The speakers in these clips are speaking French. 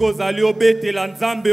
ozali obetela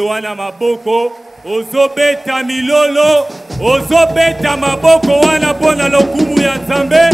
wana maboko ozobeta milolo ozobeta maboko wana mpo lokumu ya nzambe.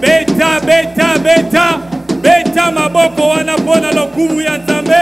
Beta beta beta beta maboko wana mpo na lokumu ya nzambe.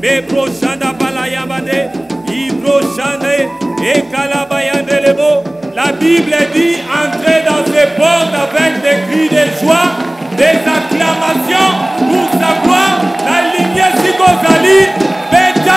Bebroshanda balayabande ibroshande ekalabayandelebo la bible dit entrez dans ses portes avec des cris de joie des acclamations pour sa gloire nalingi esika ozali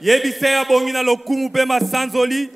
yebisa ye abongi na lokumu mpe masanzoli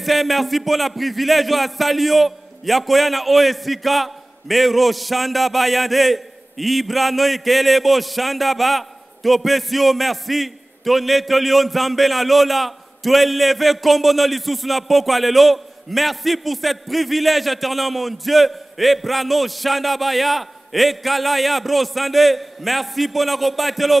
merci mpo na privilège oyo asali yo ya koya na oyo esika me roshanda bayande ibrano ekele ba topesi merci tonetoli yo nzambe na lola toeleve nkombo no lisusu na pokwa lelo Merci pour cette privilège éternel, mon Dieu. Et Brano Shandabaya. Et Kalaya Brosande. Merci pour la batelo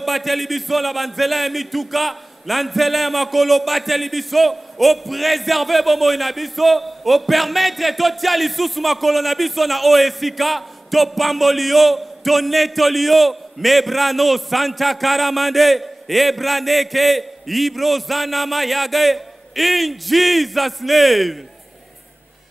bateli biso la banzela mituka. La nzela makolo bateli biso. O préserver bomo na biso. O permettre to tia lisusu makolo na biso na oesika. To pambolio. To netolio. Me Brano Santa Karamande. E Braneke. Ibrozana Mayage. In Jesus' name.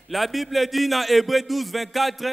La Bible dit dans Hébreu 12, 24,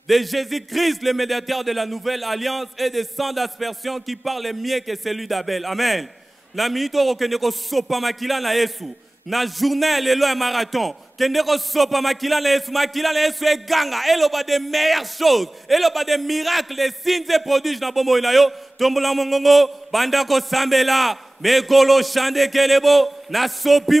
de Jésus-Christ, le médiateur de la nouvelle alliance, et de sang d'aspersion qui parle mieux que celui d'Abel. Amen. Na minute oyo okende kosopa makila na yesu. Na journée lelo ya marathon kende kosopa makila na yesu. Makila na yesu eganga eloba de meilleures choses eloba de miracles de signes et prodiges na bomoi na yo. Tombola mongongo banda kosambela mekolo shande kelebo nasopi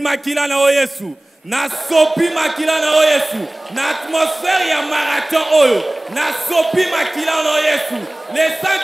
makila na yesu. Nasopi makila na yo yesu. Na atmosphère ya marathon oyo. Nasopi makila na yo yesu.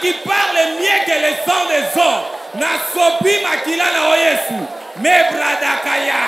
Qui parle mieux que le sang des hommes nasopi makila na o yesu. Mebradaka ya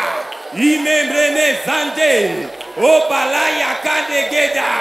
imembrene zande. Obala yakande geda.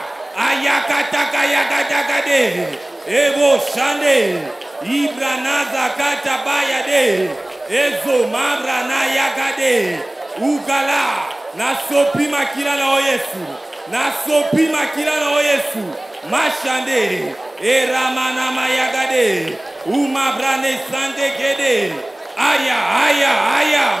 Ayakataka yakataka de. Eboshande ibranazakata baya de ezomabrana yaka de. Ugala. Nasopi makila na o yesu. Nasopi makila na o yesu. Mashande eramana mayagade umabrane sandegede aya aya aya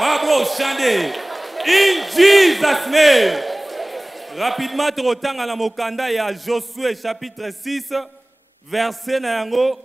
mabro shande. In jesus name. Rapidement tokotanga na mokanda ya josue chapitre 6 verset na yango.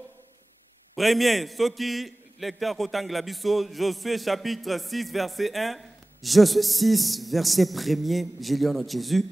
Premier soki lecteur kotangela biso josue chapitre 6 verset 1 Josué 6, verset 1er, j'ai lu en nom de Jésus.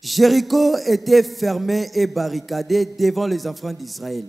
Jéricho était fermé et barricadé devant les enfants d'Israël.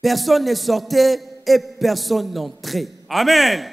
Personne ne sortait et personne n'entrait. Amen.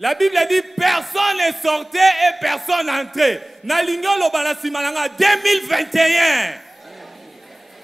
La Bible dit personne ne sortait et personne n'entrait. Na lingo lobala simalanga 2021.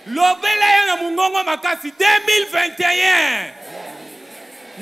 Lobela ya na mungongo makasi 2021.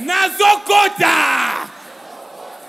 Nazokota.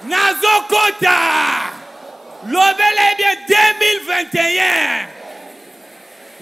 Nazokota. Lobela bien 2021.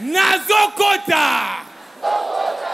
Nazokota.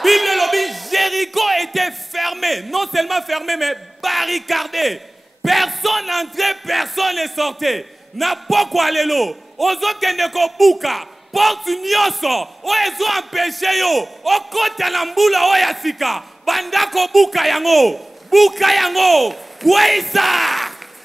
Bible lobi Jéricho était fermé, non seulement fermé mais barricadé. Personne n'entrait, personne ne sortait. Na pokwa lelo, ozokende kobuka, porte nyonso. Oyo ezoempeshe yo. Okota na mbula oyo ya sika. Banda kobuka yango. Buka yango. Kweisa.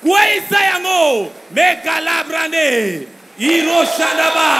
Kweisa yango. Mekalabrande iroshandaba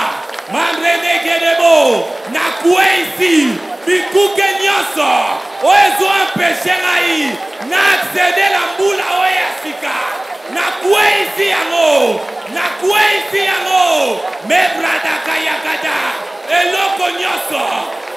mandrenegedebo nakuensi bikuke nyonso oyo ezoempeshe ngai naakcede na mbula oyo ya sika. Nakueisi yango nakueisi yango mebradakayakada eloko nyonso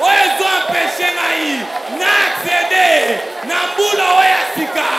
oyo ezoempeshe ngai na aksede na mbula oyo ya sika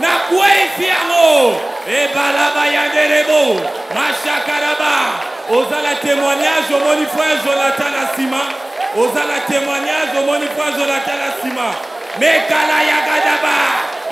nakweisi yango. Ebalaba yanderebo mashakaraba ozala témoignage omoni frère jonathan na nsima. Oza na témoignage omoni phrase olakela nsima. Mekala ya gadaba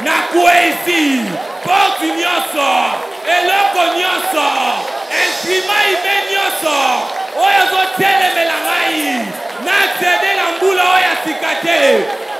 nakwesi porte nyonso eloko nyonso instrima ibe nyonso oyo ezotelemela ngai. Naksede na mbula oyo ya sika te.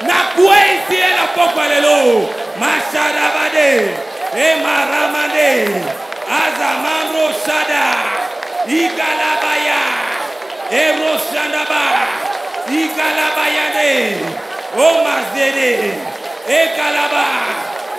Nakwesi ye na pokwa lelo. Masharabade emaramande azamandro shada igalabaya eroshandaba igalabayade omazede ekalaba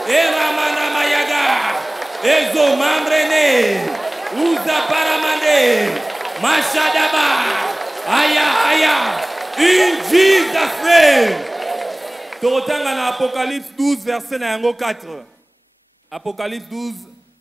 eramandamayaga ezomambrene uzaparamande mashadaba aya aya. In jesus name. Tokotanga na apocalypse 12 verset na yango 4 apocalypse 12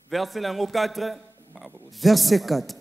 verset na yango 4 Verset 4.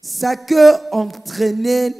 Sa queue entraînait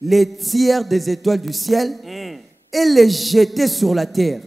les tiers des étoiles du ciel et les jetait sur la terre.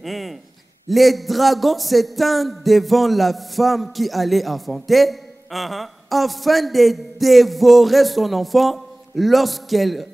Les dragons s'étendent devant la femme qui allait enfanter. Uh-huh. Afin de dévorer son enfant lorsqu'elle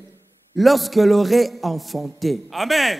lorsqu'elle aurait enfanté. Amen.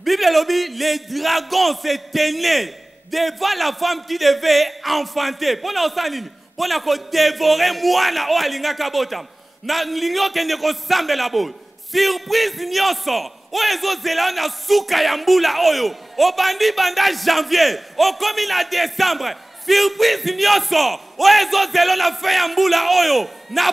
Bible lobby, les dragons se tenaient devant la femme qui devait enfanter. Pona osanini, pona ko dévorer mwana o alingaka botam. Na lingo kende ko sambela boy. Surprise nyonso. oyo ezozela na suka ya mbula oyo obandi banda janvier okomi na décembre surprise nyonso oyo ezozela na fin ya mbula oyo. Na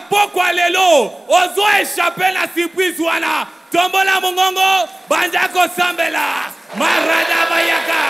pokwa lelo ozo échappe na surprise wana. Tombola mongongo banda kosambela. Marada bayaka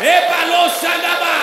ebaloshandaba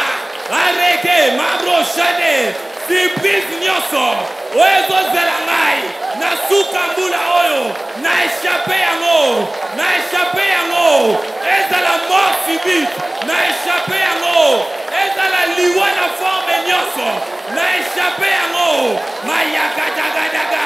areke mabroshade surprise nyonso oyo ezozela ngai. Na suka mbula oyo na échappe yango na échappe yango. Ezala mort subite na échappe yango ezala liwa na forme nyonso. Na échappe yango mayakadagadaga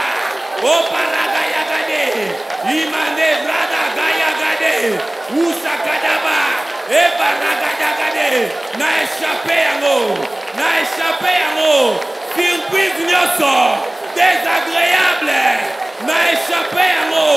oparagayagade imande bradagayagade usakadaba ebaragadagade na échappe yango na échappe yango surprise nyonso. Désagréable. Na échappe yango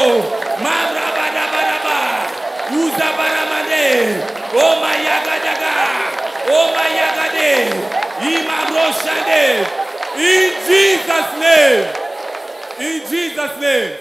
mabrabadabadaba. Uzabaramade omayagadaga Omayagade, Imaroshade, in Jesus' name, in Jesus' name.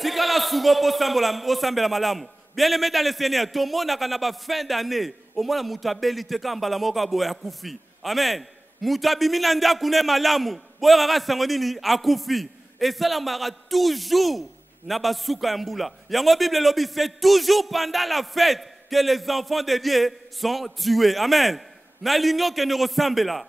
Tikala souvent pour sambola, au sambela malamu. Bien aimé dans le Seigneur, tout le monde a la fin d'année, au moins la moutabeli te kambala moka boya kufi. Amen. Moutabimi nanda kune malamu, boya kaka sangonini akufi. Et ça la mara toujours na basuka yambula. Yango Bible lobby, c'est toujours pendant la fête que les enfants de Dieu sont tués. Amen. Nalingi okende kosambela.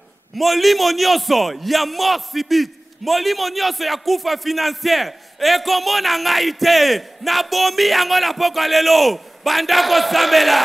Molimo nyonso ya mort subite. Molimo nyonso ya kufa financière. Ekomona ngai te. Nabomi yango na pokwa lelo. Banda kosambela.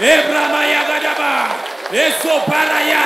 Ebrama yagadaba esoparaya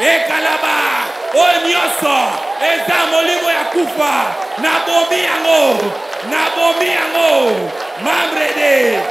ekalaba. Oyo nyonso eza molimo ya kufa. Nabomi yango. Nabomi yango. Mambre de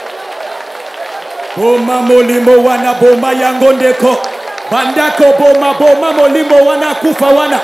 boma molimo wana boma yango ndeko bandako boma boma molimo wana kufa wana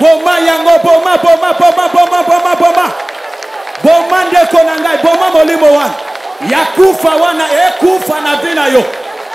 boma yango boma boma boma boma boma boma boma ndeko na ngai boma molimo wana ya kufa wana ekufa na vi na yo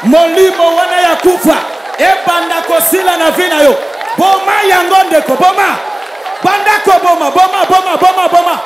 molimo wana ya kufa ebanda kosila na vi na yo boma yango ndeko boma bandako boma boma boma boma boma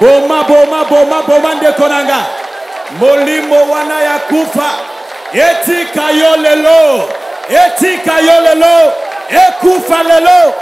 boma boma boma boma ndeko na ngai molimo wana ya kufa etika yo lelo. Etika yo lelo. Ekufa lelo.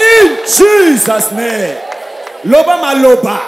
In jesus name. Loba maloba.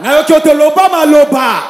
Nayoki oto loba maloba.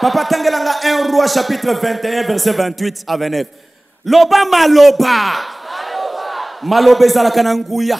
Papa tangelanga 1 roi chapitre 21 verset 28 à 29 loba maloba. Maloba ezalaka na nguya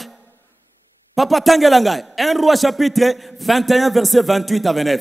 papa tangela ngai 1 roi chapitre 21 verset 28 à 29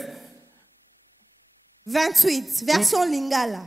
28 version lingala.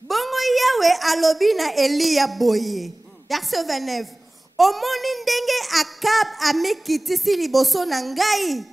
Bongo yawe alobi na eliya boye. Verset 29 omoni ndenge akab amikitisi liboso na ngai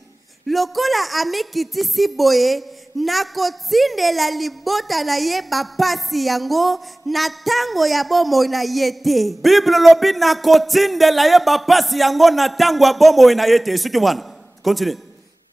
lokola amikitisi boye nakotindela libota na ye bapasi yango na ntango ya bomoi na ye te. Bible lobi nakotindela ye bapasi yango na ntango ya bomoi na ye te. Soki mwana continue.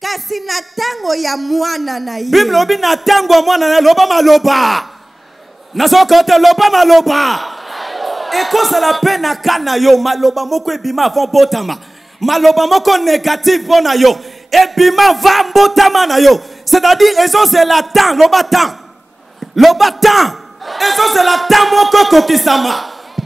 Kasi na ntango ya mwana na ye. Bible lobi na ntango ya mwana na ye loba maloba. Nazoka te loba maloba. Ekozala mpe na ka na yo maloba moko ebima avant botama. Maloba moko négative mpo na yo ebima va mbotama na yo. C'est-à-dire ezozela temps loba temps loba temps ezozela temps moko ekokisama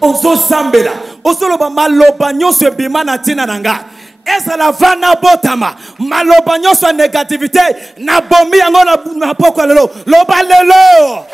ozosambela ozoloba maloba nyonso ebima na ntina na ngai ezala va nabotama maloba nyonso ya négativité nabomi yango na na poko lelo. Loba lelo.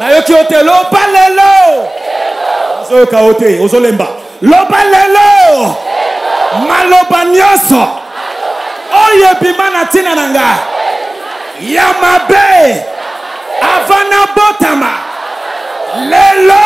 Nayoki yo te loba lelo. Ozoyoka yo te ozolemba. Loba lelo. Maloba nyonso oyo ebima na ntina na ngai ya mabe. Ava nabotama lelo.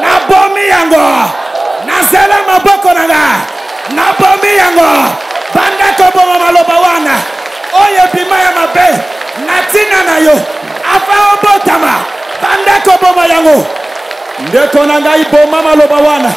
Nabomi yango. Nazela maboko na ngai nabomi yango. Banda koboma maloba wana. Oyo ebima ya mabe. Na ntina na yo. Ava obotama banda koboma yango. Ndeko na ngai boma maloba wana.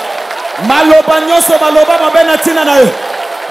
Maloba nyonso baloba mabe na ntina na yo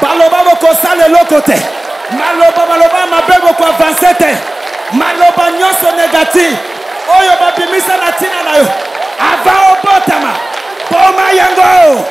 baloba bokosala eloko te maloba maloba mabe bokoavanse te. Maloba nyonso négative oyo babimisa na ntina na yo. Ava obotama boma yango.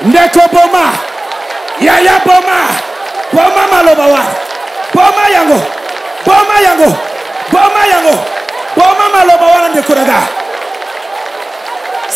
Ndeko boma. Yaya boma. Boma maloba wana boma yango. Boma yango. Boma yango. Boma maloba wana ndeko na ngai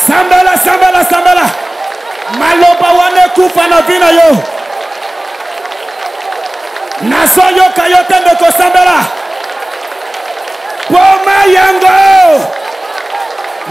sambela sambela sambela maloba wana ekufa na vi na yo nazoyoka yo te ndeko sambela boma yango.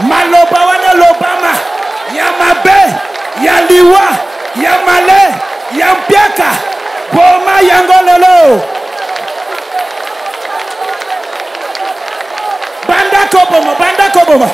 Maloba wana elobama ya mabe ya liwa ya male ya mpiaka. Boma yango lelo. Banda koboma banda koboma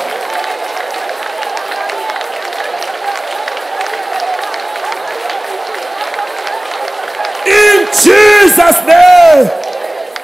In Jesus' name.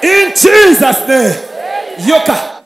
In Jesus' name. Yoka.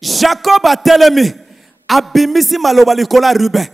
Jacob atelemi abimisi maloba likolo ya Ruben.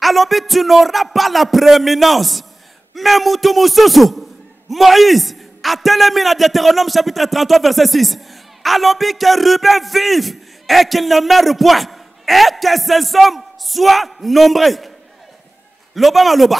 Alobi tu n'auras pas la prééminence. Mais mutu mususu Moïse atelemi na Deutéronome chapitre 33 verset 6. Alobi que Ruben vive et qu'il ne meure point et que ses hommes soient nombreux. Loba maloba.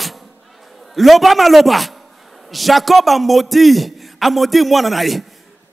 Loba maloba. Jacob a maudit, a maudit mwana na ye.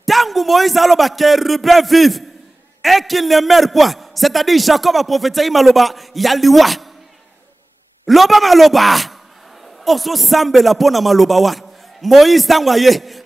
Tangu Moïse aloba que Ruben vive et qu'il ne meure point. C'est-à-dire Jacob a prophétisé maloba ya liwa. Loba maloba. Oso sambela pona maloba wana. Moïse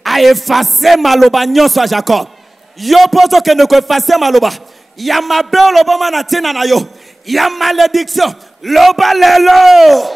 a effacé maloba nyonso ya Jacob. Yo poto kende ko effacer maloba. Ya mabe loba mana tina na yo. Ya malédiction. Loba lelo.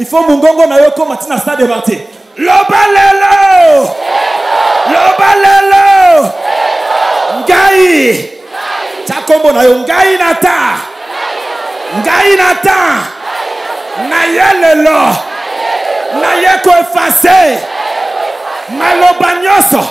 Il faut mungongo na yo koma tina stade parti. Loba lelo. Loba lelo. Ngai. Chakombo na yo ngai na ta. Ngai na ta. Na ye lelo. Na ye ko effacer. Maloba nyonso.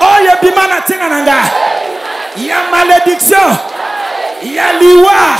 Oyo ebima na ntina na ngai. Ya malédiction. Ya liwa.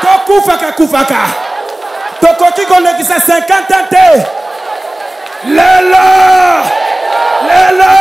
Kokufaka kufaka. Tokoki kolekisa 50 ans te lelo lelo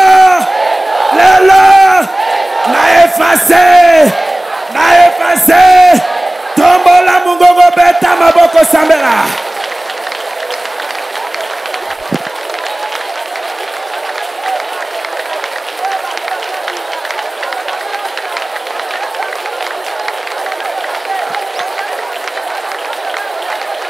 lelo na efase na efase tombola mongongo beta maboko sambela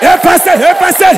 efase efase.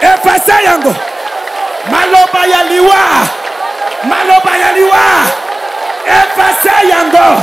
Efase yango. Maloba ya liwa. Maloba ya liwa. Efase yango.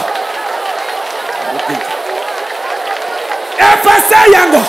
Efase yango.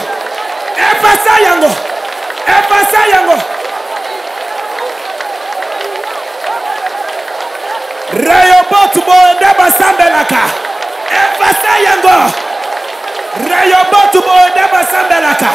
Efase yango. Efase yango. Reyobot boye nde basambelaka. Efase yango reyobotu boyende basambelaka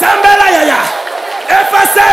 sambela yaya efase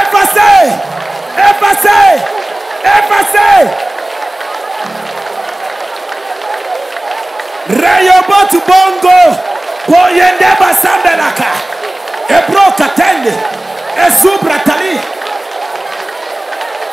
efase efase efase reyobotu bongo. Boyende basambelaka ebrokatende ezubratali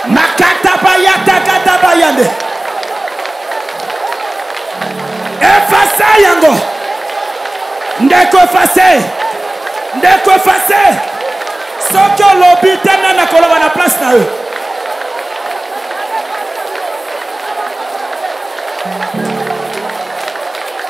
makatabayatakatabaya efase yango ndeko efase ndeko efase soki olobi te nde na koloba na place na yo.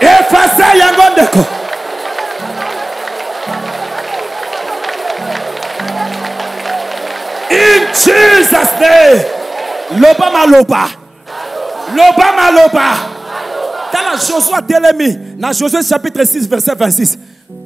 Efase yango ndeko. In jesus name. Loba maloba. Loba maloba tala josue atelemi na josue chapitre 6 verset 26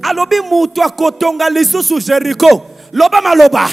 alobi moto akotonga lisusu jeriko loba maloba.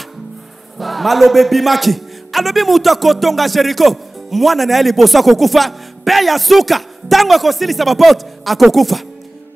Maloba ebimaki alobi moto akotonga jeriko mwana na ye liboso akokufa. Mpe ya suka ntango akosilisa baporte akokufa.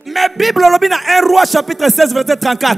Mais bible olobi na 1 roi chapitre 16 verset 34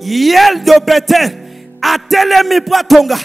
yel de betel atelemi mpo atonga.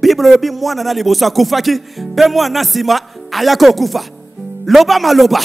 Bible olobi mwana na liboso akufaki. Mpe mwana na loba maloba.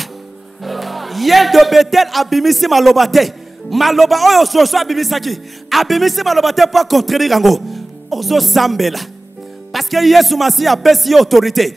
Yel de betel abimisi maloba te. Maloba oyo soso abimisaki. Abimisi maloba te mpo acontredire yango. Ozosambela parce que yesu masiya apesi ye autorité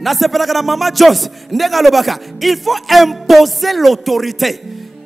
nasepelaka na mama jos ndenge alobaka il faut imposer l'autorité.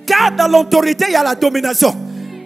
Car dans l'autorité il y a la domination.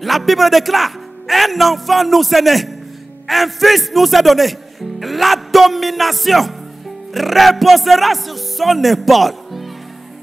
La bible déclare un enfant nous est né un fils nous est donné. La domination reposera sur son épaule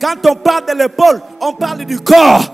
quand on parle de l'épaule on parle du corps.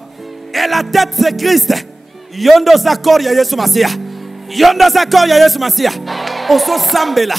Et la tête c'est Christ. Yondo za corps ya yesu masiya yondo za corps ya yesu masiya ozosambela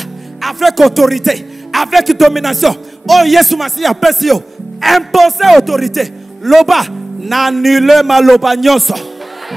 avec autorité avec domination. Oyo yesu masiya apesi yo impose autorité. Loba na annule maloba nyonso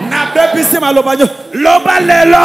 nabebisi maloba nyonso loba lelo.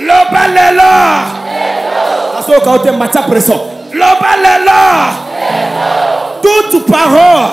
Loba lelo. Nasoyoka yo te matia pression loba lelo toute parole.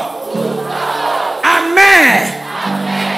Amen.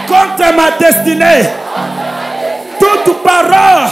Contre ma destinée. Toute parole.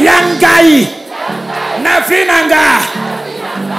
Ya ngai na vi na nga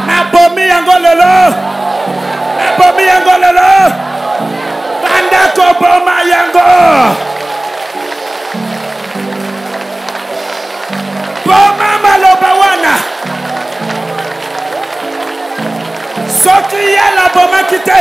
nabomi yango lelo. Nabomi yango lelo. Banda koboma yango. Boma maloba wana soki ye labomaki te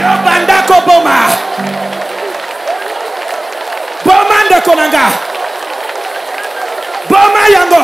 yo banda koboma boma. Ndeko na nga. Boma yango.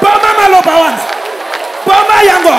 Boma maloba wana. Boma yango.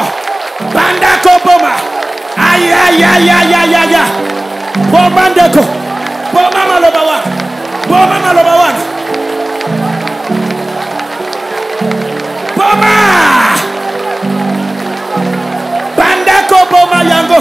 Banda koboma ayayayayayaya boma ndeko. Boma maloba wana. Boma maloba wana. Boma banda koboma yango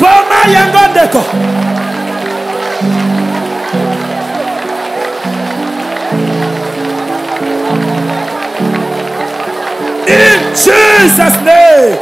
boma yango ndeko in jesus name.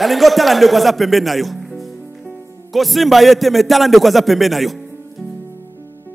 Nalingi otala ndeko aza pembeni na yo. Kosimba ye te me tala ndeko aza pembeni na yo.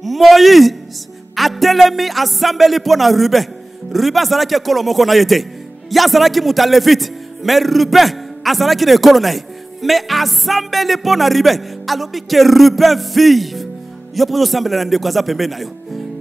Moïse atelemi asambeli mpo na ruben. Ruben azalaki ekolo moko na ye te ye azalaki moto alevite mais ruben azalaki na ekolo na ye. Mais asambeli mpo na ruben alobi ke ruben vive. Yo mpo ozosambela na ndeko aza pembeni na yo.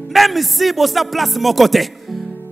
Même si boza place moko te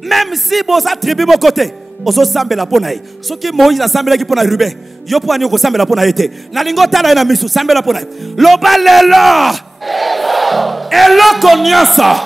même si boza tribu moko te ozosambela mpo na ye. Soki moïse asambelaki mpo na ruben yo mpo ani okosambela mpo na ye te? Nalingi otala ye na miso sambela mpo na ye. Loba lelo! Eloko nyonso!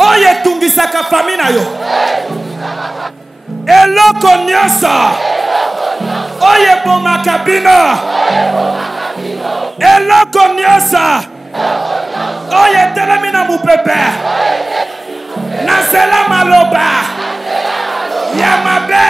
Oyo etungisaka fami na yo eloko nyonso. Oyo ebomaka bino. Eloko nyonso. Oyo etelemi na mopepe. Nazela maloba. Ya mabe.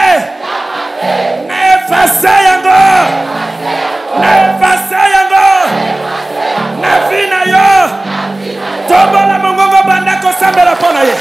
Na efase yango. Na efase yango. Na vi na yo. Tombola mongongo banda kosambela mpo na ye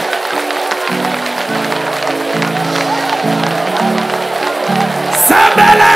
sambela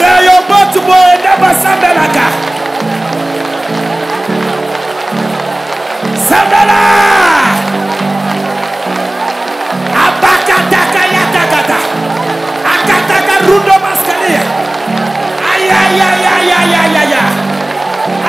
rayobot boye nde basambelaka sambela abakataka yatakata akataka rundo maskaliye ayayayayayaya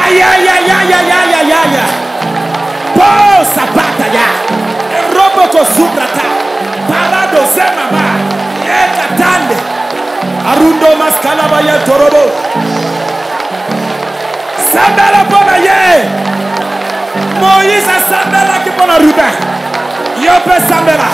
ayayayayayaya arundo maskalaba ye torobo. Sambela mpona ye. Moïse asambelaki mpona ruben. Yo mpe sambela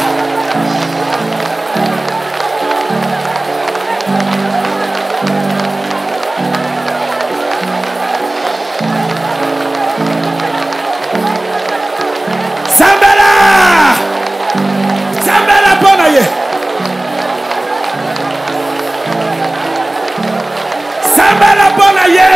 mpona ye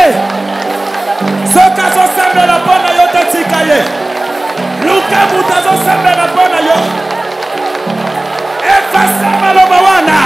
soki azosambela mpona yo te tika ye luka moto azosambela mpona yo. Efasa maloba wana.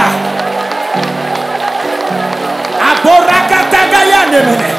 Aborakataka ya nemene.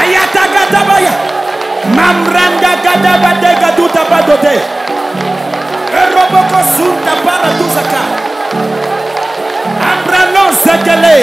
Ayatakatabaya mamrandakadabadegadutabado eroboko sunta paradusaka ambrano zekele.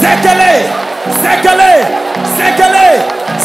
Zekele zekele zekele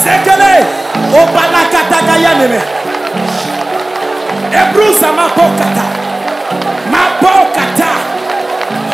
zekele obalakataka ya neme. Ebrusa mapokata. Mapokata.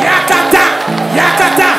Yakata yakata.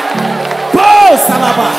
Posalaba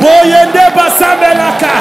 boye nde basambelaka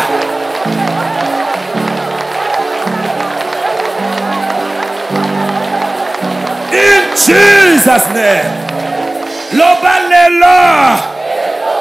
in jesus name loba lelo.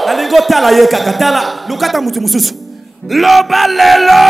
Nalingi otala ye kaka tala. Lukata motu mosusu loba lelo.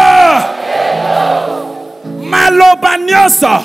Maloba nyonso.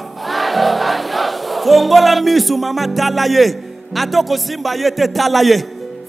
Fongola misu mama tala ye. Ata kosimba ye te tala ye.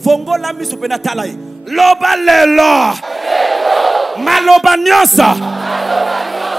Fongola misu mpena tala ye. Loba lelo. Maloba nyonso.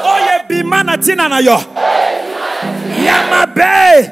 Oyo ebima na ntina na yo. Ya mabe.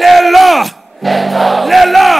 Lelo lelo!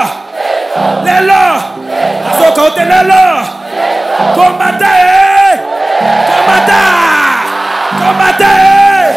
Lelo! Azoka ote lelo! Kombata e kombata! Kombata e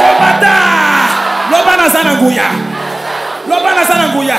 kombata! Loba naza na nguya. Loba naza na nguya.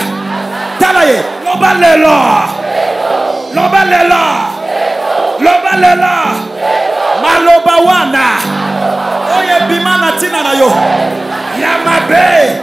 Tala ye loba lelo. Loba lelo. Loba lelo. Maloba wana. Oyo ebima na ntina na yo. Ya mabe.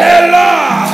Lelo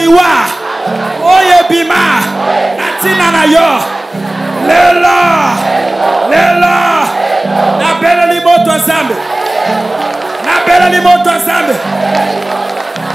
liwa oyo ebima na ntina na yo. Lelo. Lelo. Nabeleli moto nzambe nabeleli moto nzambe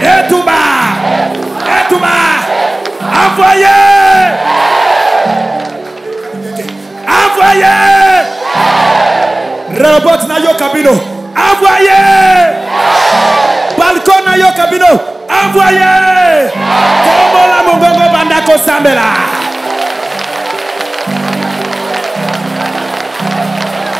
etuma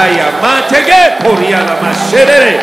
Aya matege poriala maşerere.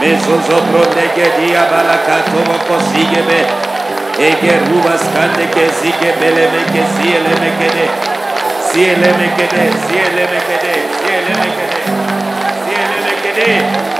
Mezozopro nege diabala sigebe. Ege rubas kande ke zige beleme ke siyeleme kede. Siyeleme kede, siyeleme kede, siyeleme kede. Siyeleme kede.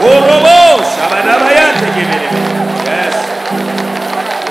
Orobo şabanabaya tegebele. Yes.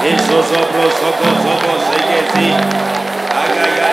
Mezozopro soko soko segezi. Agaya.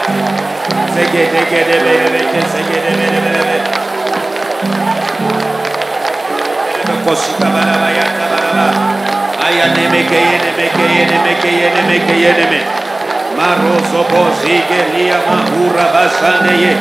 Segede gede beleme ke segede beleme. koşika bana bayata bana ba. Aya nemeke yenemeke yenemeke yenemeke yeneme. Marozo bozige liya mahura basaneye.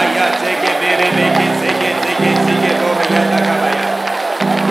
Aya tege meremeke sege sege sege doğruya takabaya.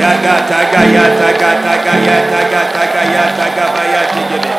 Yaga taga ya taga taga ya taga taga ya taga baya tegebe.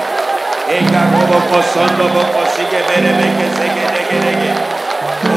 Ega robo kosondo bo kosige meremeke sege dege dege.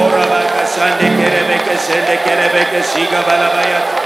Ora baka sande kerebeke sende kerebeke siga balabaya.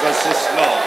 Jesus Lord.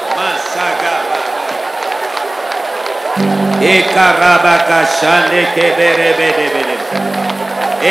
Ekarabaka shande kebere bede bede.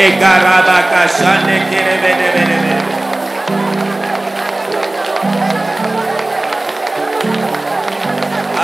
Ekarabaka shande kere bede bede bede.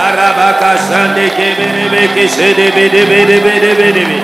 Arabaka shande kebere beke shede bede bede bede bede bede.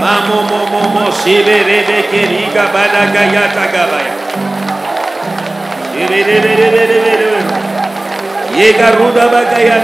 Mamo momo mo shibere beke riga badaga yata gabaya. Yekaruda bakayan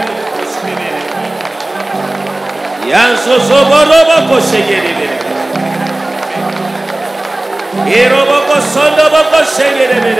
Yanso soboroba koşegeleri Yeroboko sondobo koşegeleri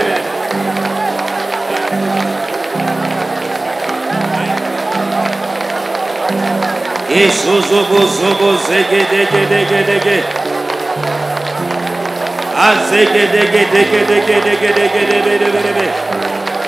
Yesuzu bu zubu zegedegedegedege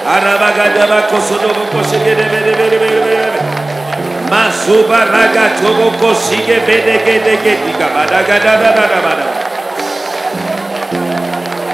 Araba gadaba kosodo koşe gede bede bede bede bede Masuba raga tobo koşige bede gede gede gabada gadada gadada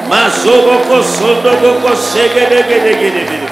Masubo kosodo koşe gede gede gede bede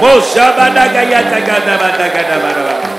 Moşabada gayata gadaba gadaba gadaba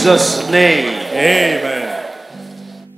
Jesus' name. Amen.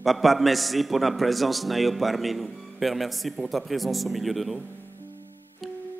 Papa, merci pour la présence parmi nous. Père, merci pour ta présence au milieu de nous.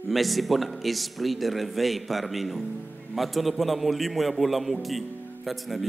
Merci pour l'esprit de réveil parmi nous.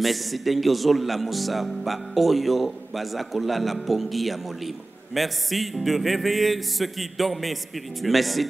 Merci ndenge ozolamusa baoyo baza kolala pongi ya molimo. Merci de réveiller ceux qui dormaient spirituellement. Merci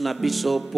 na biso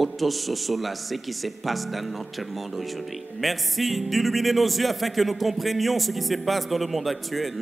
ce qui se passe dans notre monde aujourd'hui. merci d'illuminer nos yeux afin que nous comprenions ce qui se passe dans le monde actuel.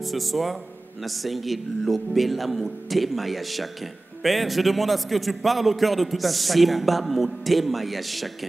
Ce soir nasengi lobela motema ya chacun. Père je demande à ce que tu parles au cœur de tout un chacun.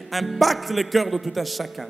Impacte le cœur de tout un chacun.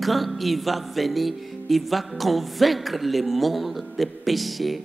Quand il va venir il va convaincre le monde des péchés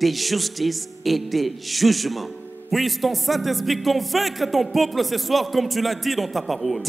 de justice et de jugement Puisse ton Saint-Esprit convaincre ton peuple ce soir comme tu l'as dit dans ta parole.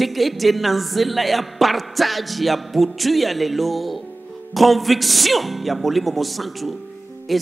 conviction de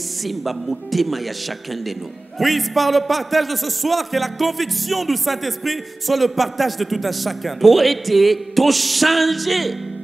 Puisse par le partage de ce soir que la conviction du Saint-Esprit soit le partage de tout un chacun. po ete tochange lolenge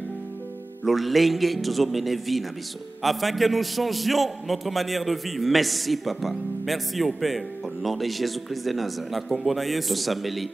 Afin que nous changions notre manière de vivre. merci papa. Merci au Père. au nom de jésus-christ de nazareth.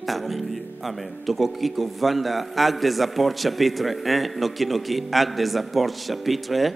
Amen. Amen. tokoki kovanda acte des apôtres chapitre 1 nokinoki acte des apôtres chapitre 1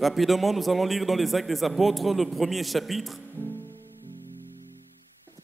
Rapidement, nous allons lire dans les Actes des Apôtres le premier chapitre,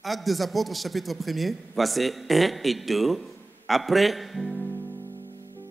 Actes des apôtres, chapitre 1er. verset 1 et 2 après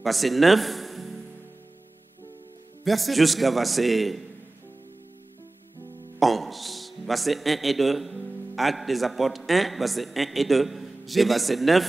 verset 9 Verset jusqu'à verset 11 verset 1 et 2 acte des apôtres 1 verset 1 et 2 J'ai et dit- verset 9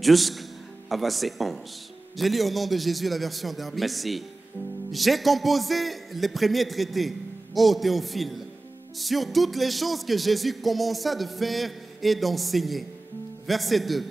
jusqu'à verset 11 Je lis au nom de Jésus la version d'Arby. merci J'ai composé les premiers traités, ô Théophile, sur toutes les choses que Jésus commença de faire et d'enseigner. Verset 2.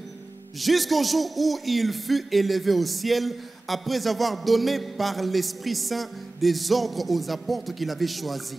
Jusqu'au jour où il fut élevé au ciel, après avoir donné par l'Esprit Saint des ordres aux apôtres qu'il avait choisis.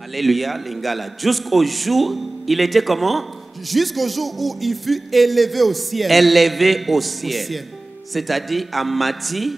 Alléluia, Lingala. Jusqu'au jour, il était comment? Jusqu'au jour où il fut élevé au ciel. Élevé au ciel. ciel. C'est-à-dire Amati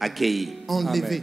accueilli. enlevé.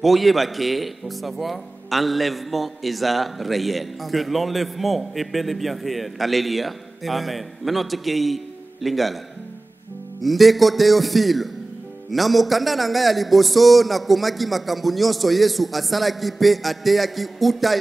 Pour savoir enlèvement est réel. que l'enlèvement est bel et bien réel. Alléluia. Amen. Maintenant, tu Lingala? ndeko teofile na mokanda na ngai ya liboso nakomaki makambo nyonso yesu asalaki mpe ateyaki uta,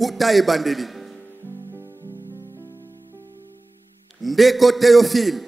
uta ebandeli. Ndeko teofile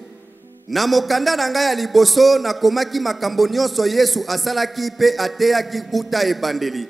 na mokanda na ngai ya liboso nakomaki makambo nyonso yesu asalaki mpe ateyaki uta ebandeli.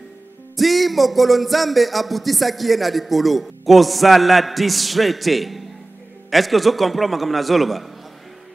Ti mokolo nzambe abutisaki ye na likolo. Kozala distraite est-ce que vous comprenez makambo nazoloba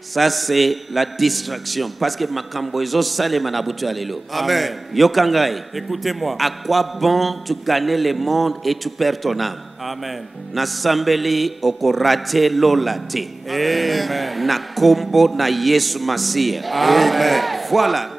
ça c'est la distraction. Parce que makambo ezosalema na butu ya lelo amen. Yoka ngai Écoutez-moi. à quoi bon tu gagner le monde et tu perds ton âme? Amen. nasambeli okorate lola te Amen. na kombo na yesu masiya amen. Voilà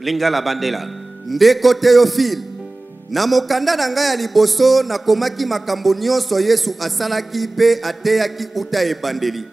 lingala bandela. Ndeko teofile na mokanda na ngai ya liboso nakomaki makambo nyonso yesu asalaki mpe ateyaki uta ebandeli.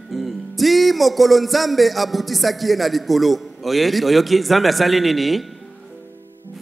Ti mokolo nzambe abutisaki ye na likolo. Oyoki zambe asali nini?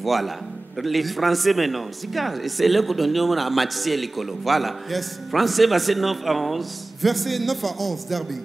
Voilà. Les français maintenant. Sika c'est le kodoni omona amatisi ye likolo. Voilà. Yes. français verset 9 à 11 Verset 9 à 11, Darby.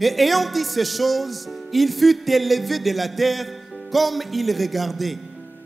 Et ayant dit ces choses, il fut élevé de la terre comme il regardait.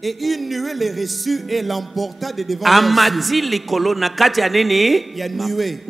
Et une nuée les reçut et l'emporta de devant amati likolo na kati ya nini? Il y a nuée.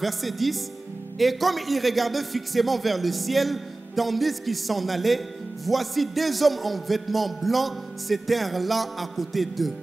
Verset 10. Et comme il regardait fixement vers le ciel, tandis qu'il s'en allait, voici deux hommes en vêtements blancs s'étèrent là à côté d'eux.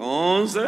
11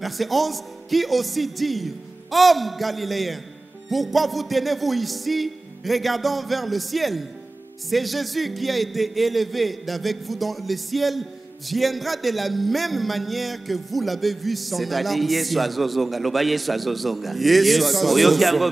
Verset 11, qui aussi dirent, Hommes galiléens, pourquoi vous tenez-vous ici, regardant vers le ciel? C'est Jésus qui a été élevé d'avec vous dans le ciel, viendra de la même manière que vous l'avez vu s'en c'est-à-dire au ciel. azozonga loba yesu azozonga yesu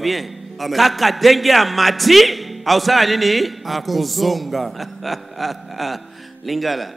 bien Amen. kaka ndenge amati ausala nini? Akozonga. lingala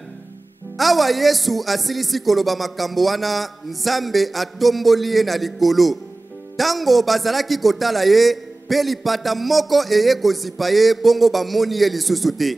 awa yesu asilisi koloba makambo wana nzambe atomboli ye na likolo ntango bazalaki kotala ye mpe lipata moko eye kozipa ye bongo bamoni ye lisusu te.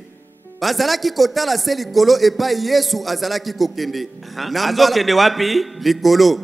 Bazalaki kotala se likolo epai yesu azalaki kokende. Azokende wapi? Likolo.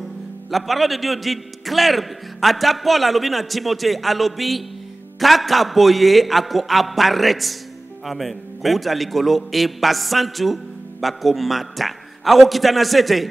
La parole de Dieu dit clair. Ata Paul alobi na Timothée alobi kaka boye ako apparaître Amen. Kouta likolo e basantu bakomata. Akokita na se te.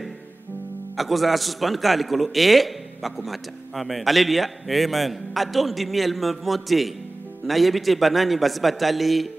Akozala suspendre ka likolo e bakomata. Amen. ata ondimi elmevement te nayebi te banani basi batali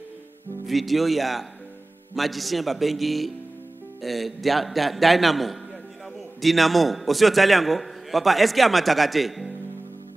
video ya magicien babengi eh, Dia- dynamo. Dynamo. Osi otali yango? Papa eske amataka te?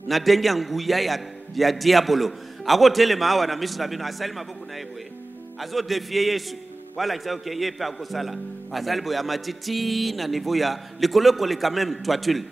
Na ndenge ya nguya ya, ya diabolo. Akotelema awa na miso na bino asali maboko na ye boye azodefie yesu. Po alakisa oke ye mpe akosala. Azali boye amati ti na niveau ya likolo ekoleka meme toitule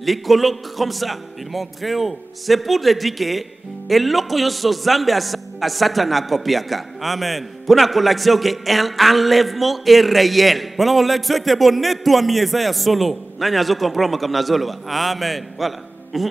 likolo comme ça Il monte très haut. c'est pour te dire que eloko nyonso zambe asa- asatana akopiaka Amen. mpona kolakisa yo ke un enlèvement est réel Pendant que l'excès était bon, nettoie mieza ya solo. nani azocomprendre makambo nazoloba Amen. voilà Mhm.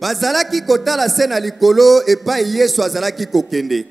bazalaki kotala se na likolo epai yesu azalaki kokende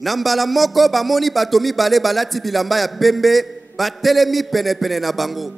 na mbala moko bamoni bato mibale balati bilamba ya pembe batelemi penepene na bango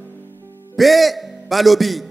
mpe balobi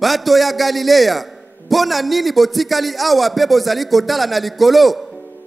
bato ya galileya mpo na nini botikali awa mpe bozali kotala na likolo?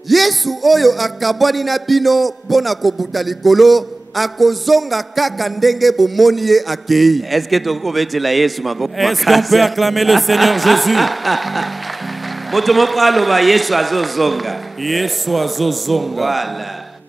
Yesu oyo akabwani na bino mpo na kobuta likolo akozonga kaka ndenge bomoni ye akei. Est ce que tokobetela yesu maboko Est-ce qu'on peut acclamer le Seigneur Jésus? Moto moko aloba yesu azozonga. Yesu azozonga. voilà.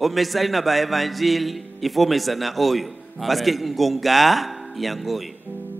Omesani na baevangile il faut omesa na oyo. Parce que ngonga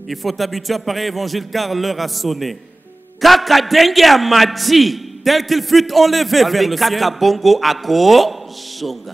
Il faut t'habituer à pareil évangile car l'heure a sonné. tel qu'il fut enlevé vers le ciel,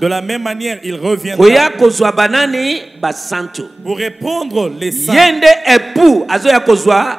de la même manière, il reviendra. Pour répondre les saints. ye nde epu azoya kozwa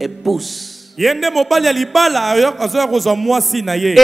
épouse ye nde mobali ya libala ayo- azoya kozwa mwasi na ye.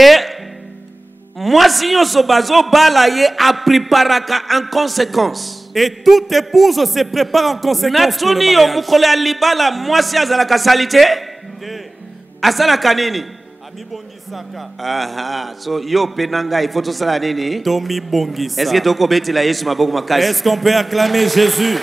Mwasi nyonso bazobala ye apreparaka en conséquence et toute épouse se prépare en conséquence natuni yo mariage. mokolo ya libala mwasi azalaka sali te asalaka nini? Amibongisaka. Aha so yo mpe na ngai fo tosala nini? Tomibongisa. Eske tokobetela yesu maboko makasi? Est-ce qu'on peut acclamer jésus?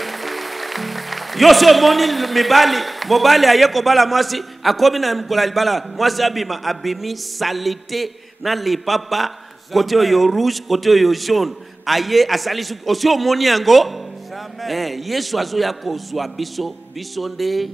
Yo so omoni mibali mobali aye kobala mwasi akomi na mokolo ya libala mwasi abima abimi salite na lipapa kote oyo rouge kote oyo jaune aye asali suki. Osi omoni yango. Eh, yesu azoya kozwa biso biso nde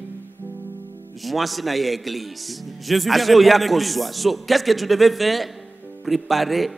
mwasi na ye église azoya kozwa. So qu'est-ce que tu devais faire? Préparer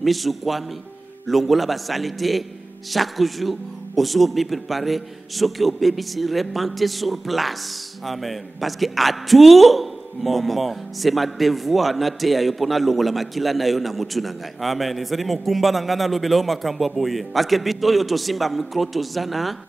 misukwami longola basali te chaque jour ozomi préparer. Soki obebisi repente sur place. Amen. Parce que à tout Moment. moment. C'est ma devoir nateya yo mpo nalongola makila na yo na motu na ngai. Amen. Ezali mokumba na ngai nalobela yo makambo ya boye. Parce que biso oyo tosimba micro toza na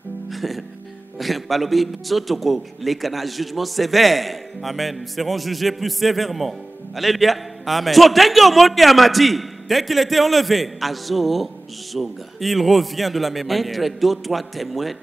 balobi biso tokoleka na jugement sévère. Amen. Nous serons jugés plus sévèrement. Alléluia. Amen. so ndenge omoni amati dès qu'il était enlevé azozonga il revient de la même entre manière deux trois témoins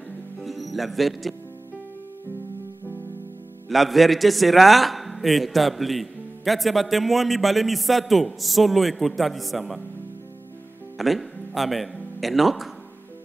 la vérité. La vérité sera établi. Kati ya batémoin mibale misato solo ekotalisama. Amen. Amen. Enoch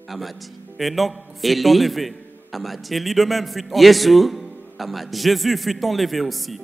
amati Enoch fut eli enlevé. Amati Élie de même fut enlevé. Yesu amati Jésus fut enlevé aussi.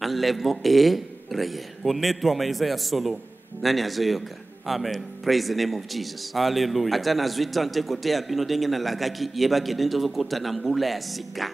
Enlèvement est réel. Eza ya solo. Nani azoyoka? Amen. Praise the name of jesus. Alleluya ata nazwi tan te koteya bino ndenge nalakaki yebaki ndenge tozokota na mbula ya sika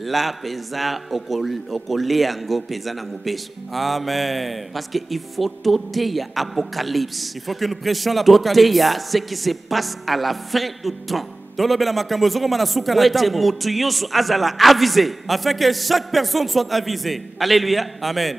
la mpenza oko- okolia yango mpenza na mobeso. Amen. Parce que il faut toteya apocalypse. Il faut que nous prêchions l'apocalypse. toteya ce qui se passe à la fin du temps. Tolobela makambo ezokoma na suka na ete ntango motu nyonso azala avise afin que chaque personne soit avisée. Alleluya amen.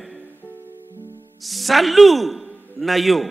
Salut na yo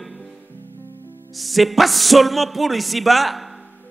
c'est pas seulement pour ici-bas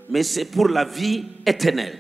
mais c'est pour la vie éternelle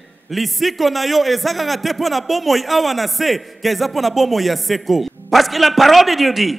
parce que la parole de dieu dit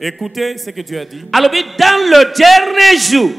écoutez ce que dieu a dit. Dans le dernier jour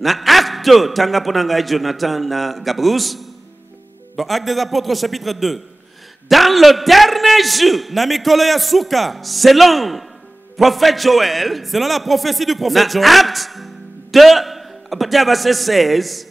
na acte tanga jonathan na gabrus. Dans acte des apôtres chapitre 2 dans le dernier jour na mikolo ya suka. selon prophète joël selon la prophétie du prophète Joël. acte 2 à partir du verset 16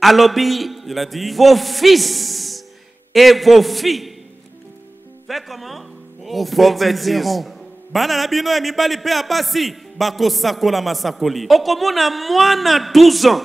alobi il a dit vos fils et vos filles. Fait comment? Prophétiseront. bana na bino ya mibali mpe ya basi bakosakola masakoli. Okomona mwana 12 ans.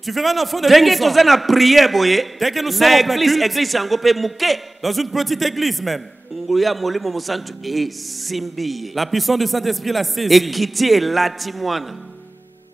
Tu verras un enfant de ndenge 12 ans. toza na priere boye Dès que nous na sommes en plein église culte. église yango mpe moke dans une petite église même. Ngulu ya molimo mosantu esimbi ye. La puissance du Saint-Esprit l'a saisi. Ekiti elati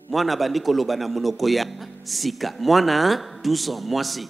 mwana abandi koloba na monoko ya sika. Mwana 12 ans mwasi.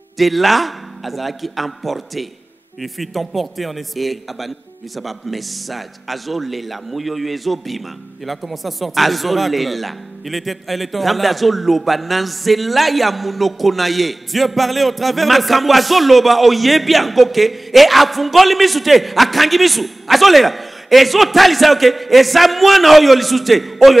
De là azalaki emporté. Il fut emporté en esprit. E abandi kobimisa bamessage azolela moyi oyo ezobima. Il a commencé à sortir des Azolela. oracles il était, elle était en nzambe azoloba na nzela ya monoko na ye. Dieu parlait au travers makambo azoloba oyebi yango ke e afungoli misu te akangi misu. Azolela ezotalisa yo ke eza mwana oyo lisusu te oyo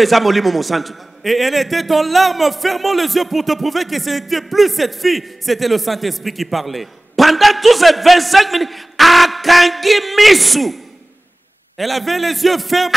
eza molimo mosantu Et elle était en larmes, fermant les yeux pour te prouver que ce n'était plus cette fille, c'était le Saint-Esprit qui parlait. pendant tous ces 25 minutes akangi Elle avait les yeux fermés.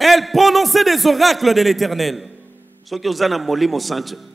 Elle prononçait des oracles de l'Éternel.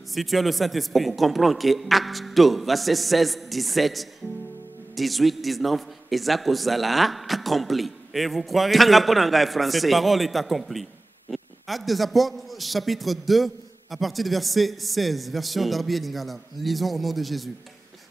Si tu as le Saint-Esprit, okokomprendre ke acte 2 verset 16 17 18 19 eza kozala accompli et vous croirez que cette parole est accomplie. Actes des apôtres, chapitre 2, à partir du verset 16, version d'Arbi et Lingala. Lisons au nom de Jésus.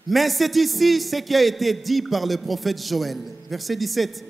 Mais c'est ici ce qui a été dit par le prophète Joël. Verset 17.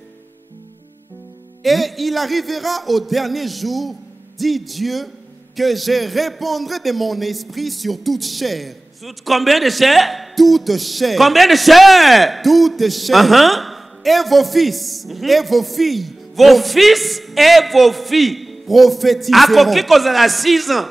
Et il arrivera au dernier jour, dit Dieu, que je répondrai de mon esprit sur toute chair. Sur combien de chairs Toute chair. combien de chairs Toute chair. Uh-huh. Et vos fils et vos filles vos fils et vos filles prophétiseront. akoki kozala 6 ans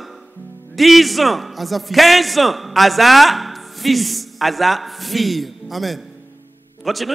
10 ans Aza fils. 15 ans aza fils aza fille. Amen. continue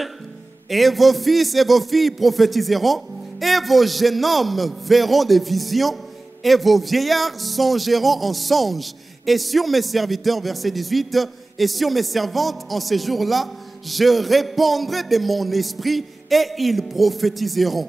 Et vos fils et vos filles prophétiseront, et vos jeunes hommes verront des visions, et vos vieillards songeront en songes. Et sur mes serviteurs, verset 18, et sur mes servantes en ces jours-là, je répandrai de mon esprit, et ils prophétiseront.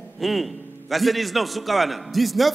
verset 19 suka wana 19.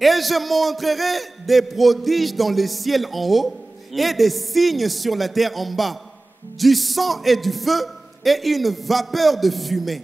Et je montrerai des prodiges dans le ciel en haut et des signes sur la terre en bas, du sang et du feu et une vapeur de fumée.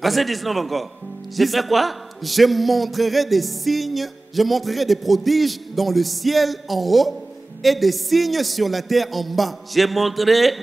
verset 19 encore j'ai fait quoi? Je montrerai des signes, je montrerai des prodiges dans le ciel en haut et des signes sur la terre en bas, je montrerai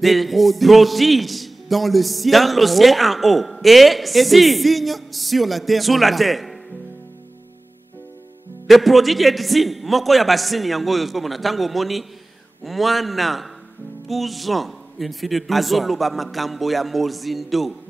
des Des prodiges. prodiges dans le ciel, dans le en ciel haut en haut. Et et des signes sur la terre sur en la bas. terre. De prodiges et de signes. Moko ya basini yango ntango omoni mwana 12 ans Une fille de 12 ans,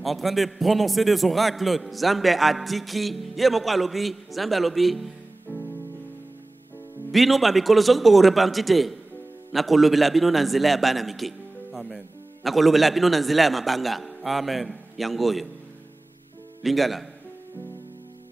en train de prononcer des oracles. nzambe atiki. Ye moko alobi alobi bino bamikolo soki bokorepenti te nakolobela bino na nzela ya bana mike. Nakolobela bino na nzela ya mabanga. Amen. yango oyo. Lingala.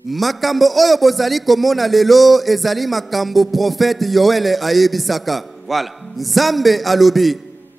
Makambo oyo bozali komona lelo ezali makambo profete yoele ayebisaka. Voilà. Nzambe alobi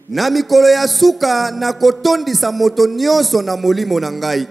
na mikolo ya suka nakotondisa moto nyonso na molimo na ngai.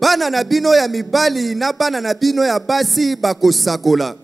Bana na bino ya mibali na bana na bino ya basi bakosakola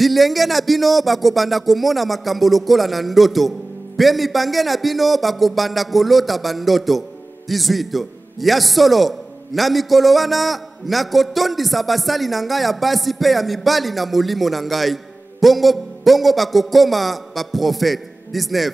bilenge na bino bakobanda komona makambo lokola na ndoto. Mpe mibange na bino bakobanda kolota bandoto 18 ya solo na mikolo wana nakotondisa basali na ngai ya basi mpe ya mibali na molimo na ngai. Bongo, bongo bakokoma baprofete 19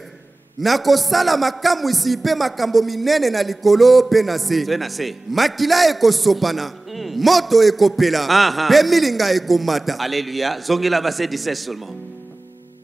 nakosala makamwisi mpe makambo minene na likolo mpe na se. Makila ekosopana moto ekopela mpe milinga ekomata. Alléluia. Zongela verset 17 seulement.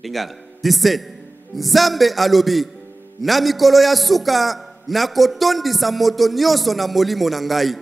Lingala 17 nzambe alobi na mikolo ya suka nakotondisa moto nyonso na molimo na ngai.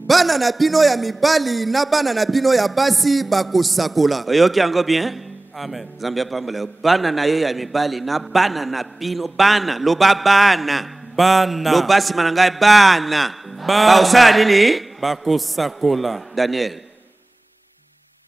Bana na bino ya mibali na bana na bino ya basi bakosakola. Oyoki yango bien? Amen. Zambi apambola yo bana na yo ya mibali na bana na bino bana loba bana. Bana. loba nsima na ngai bana. Baosala nini? Bakosakola. daniel.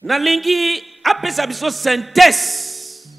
Nalingi apesa biso synthèse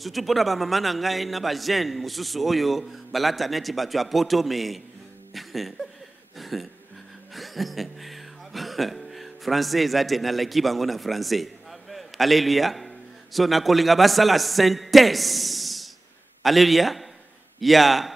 surtout mpo na bamama na ngai na bagene mosusu oyo balata neti bato ya poto me. Français eza te nalaki bango na français. Alleluya so nakolinga basala synthèse. Alleluya ya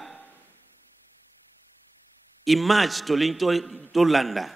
image tolingi to- tolanda.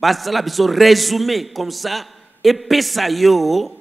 Basala biso résumé comme ça epesa yo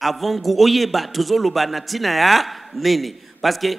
avant ngu oyeba. Tozoloba na ntina ya nini. Parce que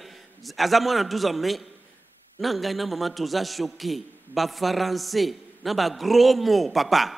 aza mwana 12 ans mais na ngai na mama toza choqué bafarancais na bagros mot papa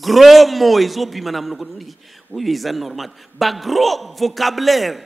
gros mot ezobima na monoko oyo eza normal. Bagros vocabulaire.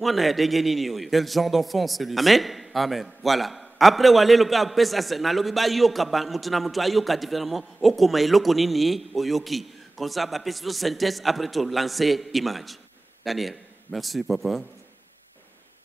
Mwana ya ndenge nini oyo Quel genre d'enfant celui-ci Amen. Amen. voilà. Après walelo mpe apesa se nalobi bayoka ba- moto na moto ayoka différemment. Okoma eloko nini oyoki. Comme ça bapesi biso synthèse après tolancer image. Daniel. Merci, papa.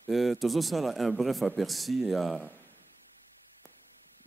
Euh, tozosala un bref aperçu ya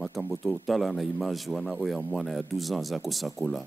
makambo totala na image wana oyo ya mwana ya 12 ans aza kosakola.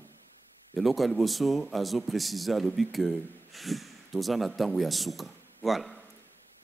Eloko ya liboso azoprécise alobi ke toza na ntango ya suka. Voilà.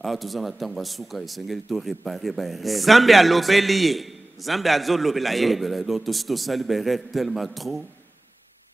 Awa toza na ntango ya suka esengeli torepare baerreur nzambe alobeli ye. Nzambe azolobela ye. Donc tosi tosali baerreur tellement trop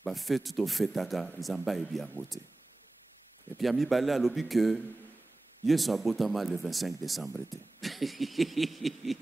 bafete tofetaka nzambe ayebi yango te. Epuis ya mibale alobi ke yesu abotama le 25 décembre te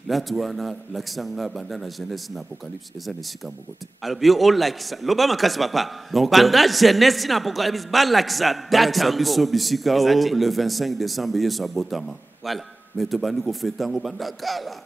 lati wana lakisa nga banda na jeunesse na apocalypse eza na esika moko te. Alobi olakisa loba makasi papa. Banda jeunesse na apocalypse balakisa date balakisa biso yango bisika o le 25 décembre yesu abotama. Voilà. Me tobandi kofeta yango banda kala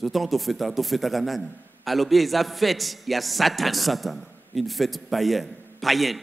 so ntango tofetaka tofetaka nani alobi eza fete ya satana. Satana. Une fête païenne. Païenne.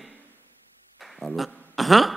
Alors Aha.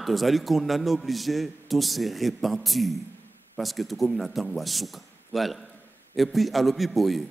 Tozali condamné obligé to se repentir parce que tokomi na ntango ya suka voilà. Et puis alobi boye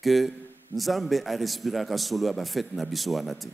que nzambe arespiraka solo ya bafete na biso wana te.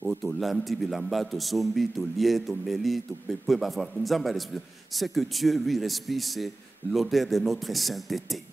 Oyo tolamti bilamba tosombi tolie tomeli topepe bafa nzambe arespire ce que dieu lui respire c'est l'odeur de notre sainteté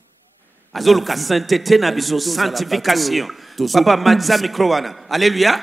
azoluka sainteté na biso sanctification. papa matisa micro wana. Alleluya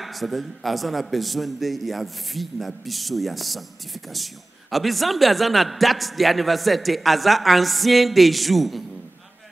aza na besoin nde ya vie na biso ya sanctification. Abi zambe aza na date de anniversaire te aza ancien des jours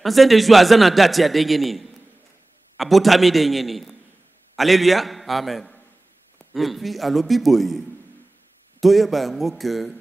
ancien des jours aza na date ya ndenge nini? Abotami ndenge nini? Alleluya Amen. Et puis, alobi boye, toyeba yango que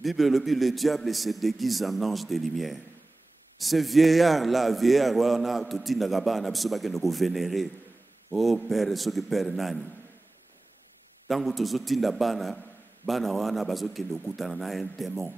Bible elobi le diable se déguise en ange de lumière. Ce vieillard-là, vieillard, on a tout dit, on a qui nous vénérer. Oh Père, ce que Père Nani. Tant que tous tinda bana, bana wana bazo kendo kutana na un démon.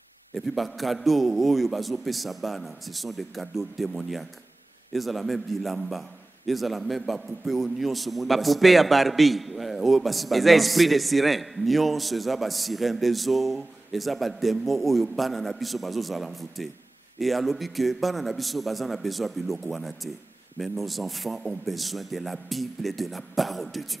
Et puis bah cadeau, oh yo bazo pesa bana, ce sont des cadeaux démoniaques. Ils ont la même bilamba. Ils ont la même ba poupée au nion ce monde. Ba poupée à Barbie. Ouais, oh ba si ba. Ils ont esprit de sirène. Nion, c'est ça ba sirène des eaux, ils ont ba démon oh yo bana na biso bazo zalamvuter. E alobi ke bana na biso baza na besoin biloko wana te. Mais nos enfants ont besoin de la bible et de la parole de dieu.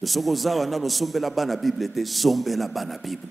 To soki oza wana nosombela bana bible te sombela bana bible.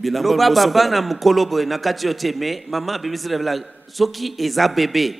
Loba oyo baba na mokolo boye na kati yo te me mama abimisi revela soki eza bebe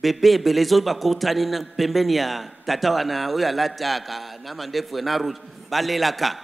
bebe ebele ezoyi bakotani pembeni ya tata wana oyo alataka na mandefu na rouge balelaka.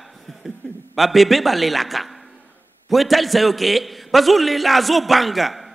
Babebe balelaka. Po etalisa yo ke bazolela azobanga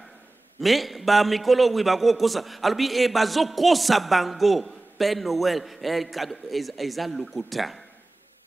me bamikolo wi bakokosa alobi e bazokosa bango. Père noel eh, kado eza- eza lokuta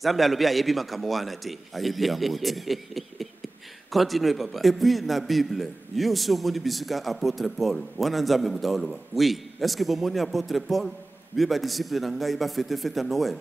nzambe alobi ayebi makambo wana te. Ayebi yango te. Continue papa. Et puis na bible yo osi omoni bisika apôtre paul. Wana nzambe moto aoloba oui. Est ce que bomoni apôtre paul bie badisciple na ngai bafete fete ya noel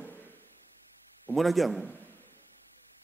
omonaki yango?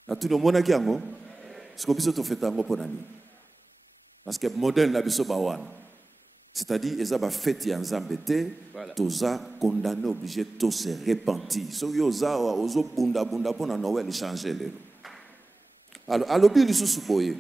Natuni omonaki yango? Siko biso tofeta yango mpo na nini parce que modele na biso bawana c'est-à-dire eza bafete ya nzambe te toza condamné obligé to se repentir. Soki oza awa ozobundabunda mpo na noel change lelo. Alors, alobi lisusu boye.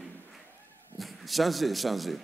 Change change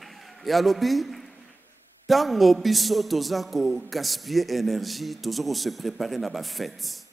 e alobi ntango biso toza kogaspille énergie toza kose préparer na bafete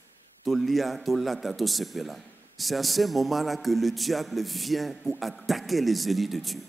tolia tolata tosepela. C'est à ce moment-là que le diable vient pour attaquer les élits de Dieu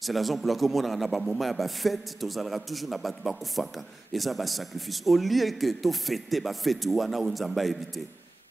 c'est la raison pour laquelle omonaka na bamoment ya bafete tozalaka toujours na bato bakufaka. Eza basacrifice au lieu que tofete bafete wana oyo nzambe ayebi te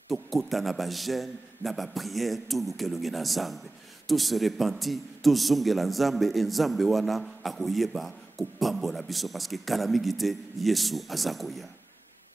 tokɔta na bagene na bapriere toluka elongi na nzambe. Tose repenti tozongela nzambe e nzambe wana akoyeba kopambola biso parce que kala mingi te yesu aza koya.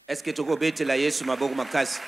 Est ce que tokobetela yesu maboko makasi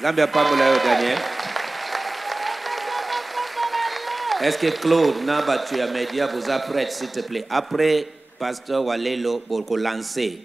daniel est ce que claude na bato ya média boza prête s'il te plaît? Après pasteur walelo bokolancer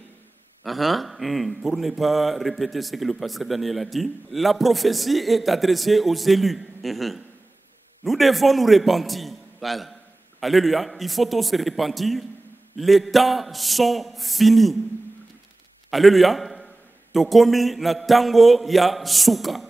uh-huh. Hmm, Pour ne pas répéter ce que le pasteur Daniel a dit, la prophétie est adressée aux élus. Nous devons nous repentir. voilà Alléluia. Il faut tous se repentir. Les temps sont finis. Alléluia. Tokomi na tango ya suka.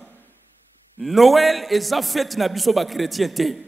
Noël eza fête na biso ba chrétien te.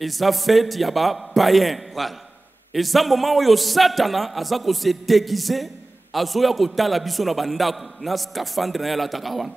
Eza fête ya ba païen. voilà. Eza moment oyo satana aza kose déguise azoya kotala biso na bandako na scaphandre na ye alataka wana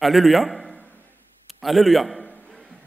alleluya alleluya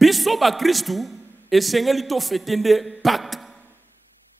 biso bakristu esengeli tofete nde pake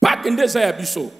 pake nde eza ya biso.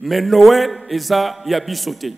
Mais noel eza ya biso te.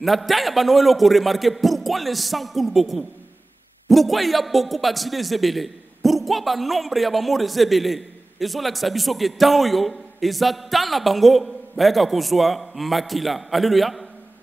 Na temps ya banoel okoremarke pourquoi le sang coule beaucoup. Pourquoi il y a beaucoup d'accidents ezebele pourquoi banombre ya bamort eza ebele ezolakisa biso ke temps oyo eza temps na bango bayaka kozwa makila. Alleluya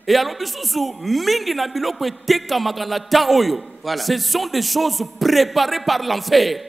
e alobi susu mingi na biloko etekamaka na temps oyo. Voilà. ce sont des choses préparées par l'enfer.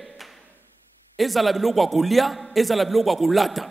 Ezala biloko ya kolia ezala biloko ya kolata.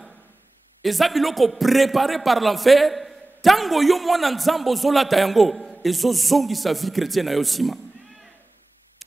Eza biloko préparé par l'enfer. Ntango yo mwana nzambe ozolata yango ezozongisa vie chrétienne na yo nsima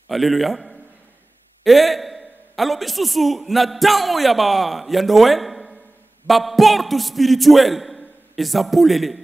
alleluya e alobi susu na ntango ya, ba, ya noel baporte spirituelle eza polele.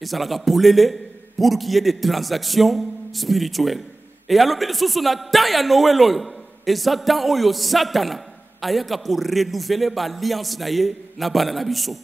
Ezalaka polele pour qu'il y ait des transactions spirituelles. E alobi lisusu na temps ya noel oyo eza temps oyo satana ayaka korenouveler baalliance na ye na bana na biso.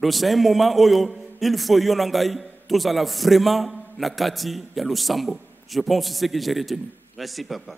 Donc c'est un moment oyo il faut yo na ngai tozala vraiment na kati ya losambo. Je pense c'est ce que j'ai retenu. Merci, papa.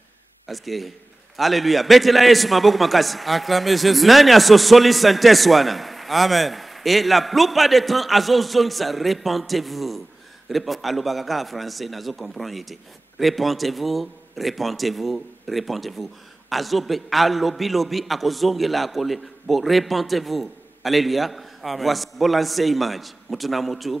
Parce que, Alléluia. Betela Yesu maboko makasi. Acclamez Jésus. Nani asosoli synthèse wana. Amen. Et la plupart des temps, azozongisa repentez-vous. Repent- alobaka kaka français nazo comprendre ete. Repentez-vous, repentez-vous, repentez-vous. Azobe alobi lobi akozongela akole. Bon, repentez-vous. Alléluia. Amen. Voici bolance image. Mutu na mutu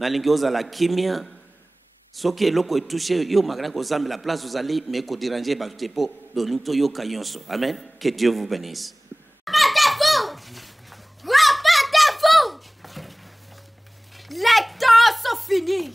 nalingi ozala kimia. Soki eloko etouche yo makana kozambela place ozali me koderange bato te mpo dolingi toyoka nyonso amen que dieu vous bénisse Les temps sont finis.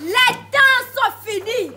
Les temps sont finis.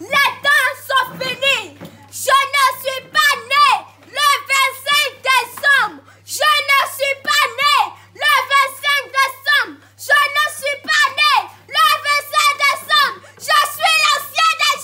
Les temps sont finis. Je ne suis pas né le 25 décembre. Je ne suis pas né le 25 décembre. Je ne suis pas né le 25 décembre. Je suis l'ancien des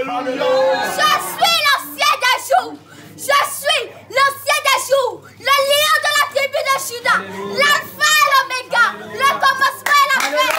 Je suis l'ancien des jours. Je suis l'ancien des jours. Le lion de la tribu de Juda. L'alpha et l'oméga. Le commencement et la fin.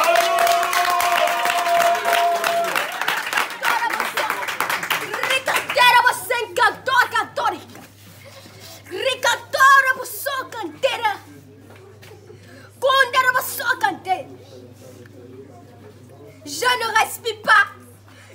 Je ne respire pas.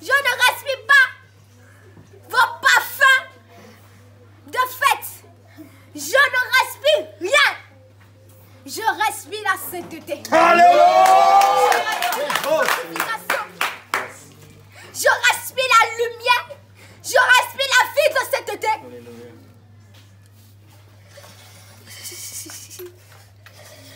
Je ne respire pas vos parfums de fête. Je ne respire rien. Je respire la sainteté. Je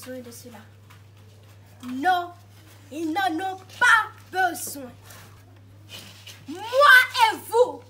besoin de cela. Non. Ils n'en ont pas besoin. Moi et vous,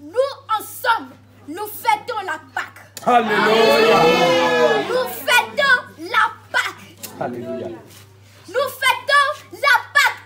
nous ensemble, nous fêtons la Pâque. Alléluia. Nous fêtons la Pâque. Alléluia. Nous fêtons la Pâque.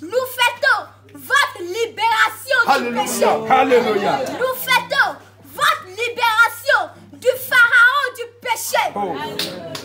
Nous fêtons votre libération du péché. Alléluia. Nous fêtons votre libération du pharaon du péché.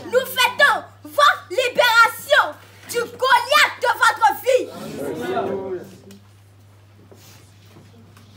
Nous fêtons votre libération du Goliath de votre vie.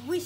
Oui.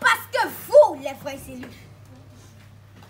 Parce que vous, les vrais élus,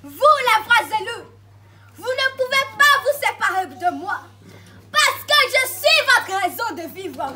vous, les vrais élus, vous ne pouvez pas vous séparer de moi. Parce que je suis votre raison de vivre.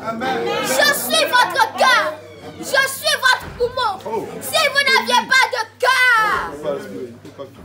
Je suis votre cœur. Je suis votre poumon. Si vous n'aviez pas de cœur,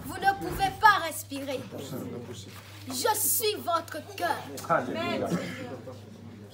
vous ne pouvez pas respirer. Je suis votre cœur.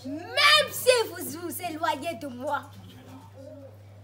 Même si vous vous éloignez de moi,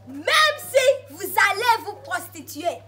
même si vous allez vous prostituer,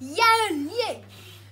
il y a un lien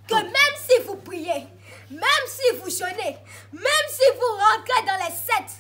que même si vous priez, même si vous jeûnez, même si vous rentrez dans les sept,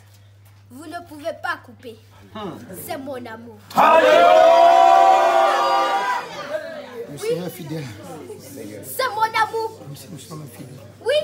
vous ne pouvez pas couper. C'est mon amour. Oui, fidèle. c'est mon amour. Nous sommes fidèles. Oui,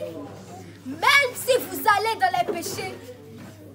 même si vous allez dans les péchés,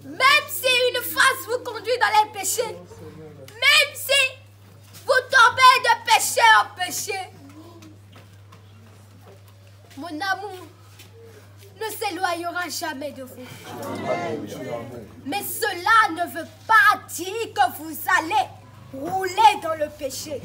même si une face vous conduit dans les péchés, même si vous tombez de péché en péché, mon amour ne s'éloignera jamais de vous. Mais cela ne veut pas dire que vous allez rouler dans le péché.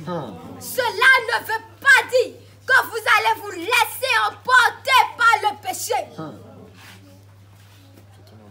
Cela ne veut pas dire que vous allez vous laisser emporter par le péché.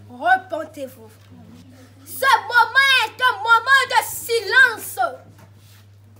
Repentez-vous. Ce moment est un moment de silence.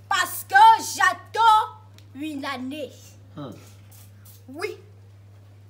Parce que j'attends une année. Oui,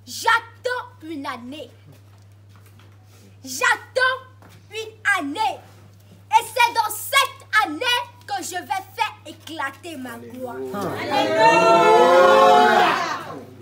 j'attends une année. J'attends une année. Et c'est dans cette année que je vais faire éclater ma gloire.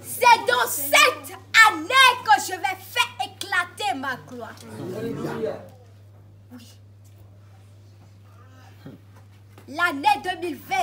C'est dans cette année que je vais faire éclater ma gloire. Oui. L'année 2020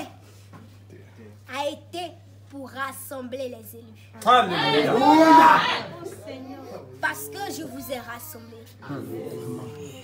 a été pour rassembler les élus. Parce que je vous ai rassemblés.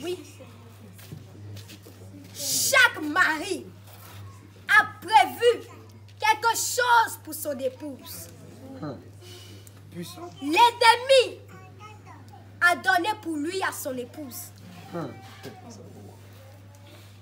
Oui. Chaque mari a prévu quelque chose pour son épouse. L'ennemi a donné pour lui à son épouse.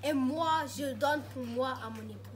Et moi, je donne pour moi à mon épouse.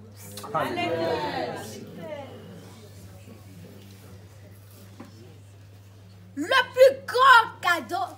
Le plus grand cadeau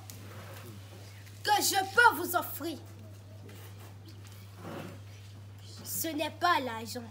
que je peux vous offrir, ce n'est pas l'argent.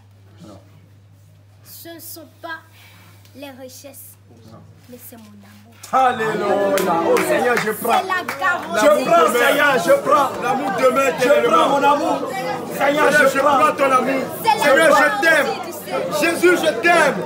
Ce ne sont pas les richesses, mais c'est mon amour. Alléluia. Oh Seigneur, je prends. C'est la garantie. Je prends, Seigneur, je prends. L'amour demeure Je prends mon amour. Seigneur, je prends ton amour. C'est la Seigneur, je garantie t'aime. du ciel. Jésus, je t'aime.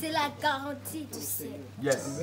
C'est la garantie du ciel. Yes.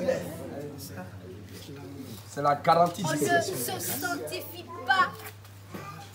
C'est la garantie On ne se sanctifie pas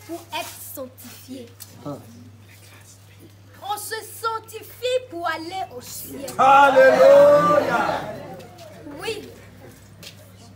pour être sanctifié. On se sanctifie pour aller au ciel. Alléluia. Oui.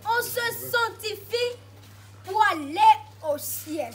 On se sanctifie pour aller au ciel.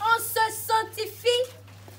On se sanctifie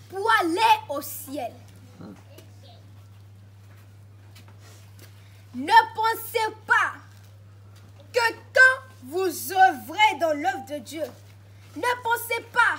pour aller au ciel. Ne pensez pas que quand vous œuvrez dans l'œuvre de Dieu, ne pensez pas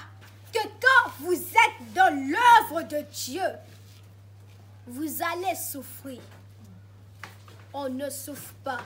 que quand vous êtes dans l'œuvre de Dieu, vous allez souffrir. On ne souffre pas.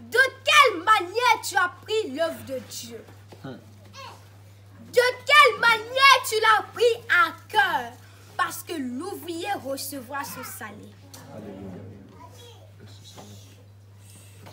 De quelle manière tu as pris l'œuvre de Dieu? De quelle manière tu l'as pris à cœur? Parce que l'ouvrier recevra son salaire.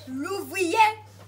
L'ouvrier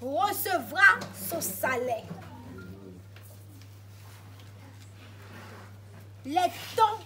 recevra son salaire. Les temps,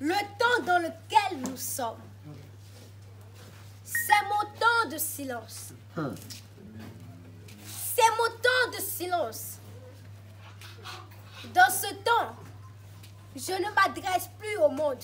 le temps dans lequel nous sommes, c'est mon temps de silence. C'est mon temps de silence. Dans ce temps, je ne m'adresse plus au monde.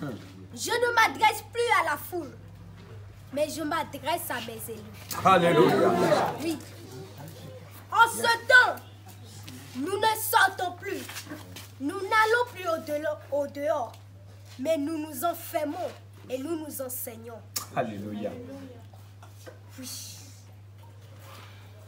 Je ne m'adresse plus à la foule. Mais je m'adresse à mes élus. Alléluia. Oui. En ce temps, nous ne sortons plus. Nous n'allons plus au dehors, au dehors. Mais nous nous enfermons et nous nous enseignons. Alléluia. Oui.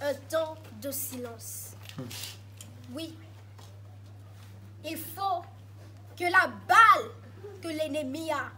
Un temps de silence. Oui. Il faut que la balle que l'ennemi a,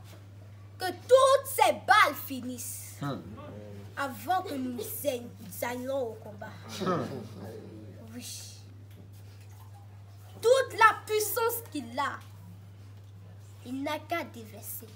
que toutes ces balles finissent avant que nous allions au combat. Oui. Toute la puissance qu'il a, il n'a qu'à déverser.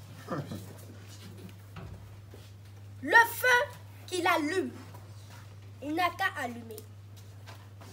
Le feu qu'il allume, il n'a qu'à allumer.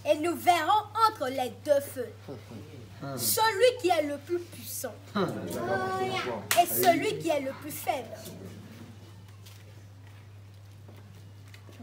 et nous verrons entre les deux feux celui qui est le plus puissant et celui qui est le plus faible.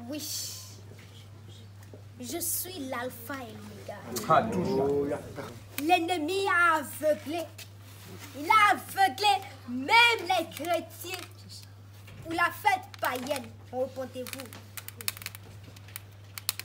Oui, je suis l'alpha et l'oméga. Ah, toujours. L'ennemi a aveuglé. Il a aveuglé même les chrétiens ou la fête païenne. Repentez-vous.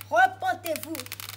Repentez-vous.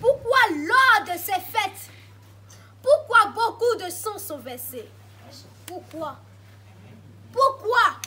Pourquoi lors de ces fêtes, pourquoi beaucoup de sang sont versés? Pourquoi? Pourquoi?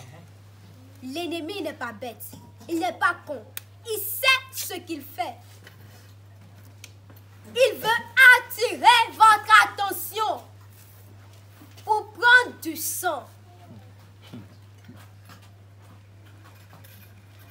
L'ennemi n'est pas bête. Il n'est pas con. Il sait ce qu'il fait. Il veut attirer votre attention pour prendre du sang.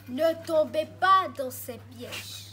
Ne tombez pas dans ces pièges.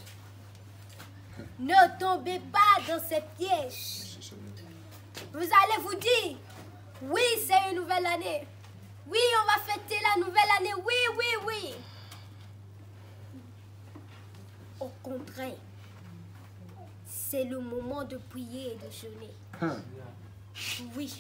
Ne tombez pas dans ces pièges. Vous allez vous dire, oui, c'est une nouvelle année. Oui, on va fêter la nouvelle année. Oui, oui, oui. Au contraire, c'est le moment de prier et de jeûner. Oui.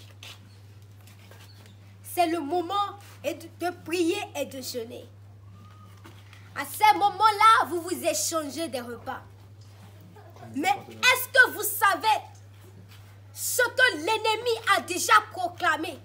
C'est le moment de prier et de jeûner. À ce moment-là, vous vous échangez des repas. Mais est-ce que vous savez ce que l'ennemi a déjà proclamé?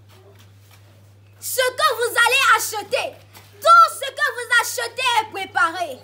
Ce que vous allez acheter, tout ce que vous achetez est préparé.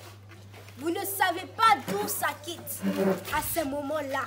Vous ne savez pas d'où ça quitte à ce moment-là.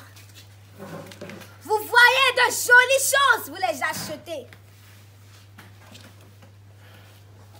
Vous voyez de jolies choses, vous les achetez.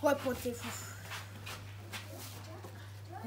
Repentez-vous.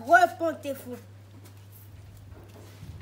Repentez-vous.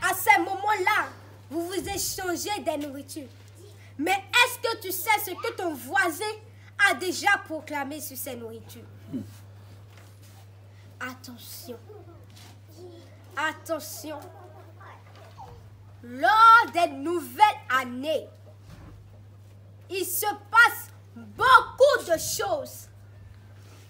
À ce moment-là, vous vous échangez des nourritures. Mais est-ce que tu sais ce que ton voisin a déjà proclamé sur ces nourritures? Attention. Attention. Lors des nouvelles années, il se passe beaucoup de choses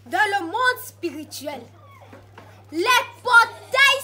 dans le monde spirituel. Les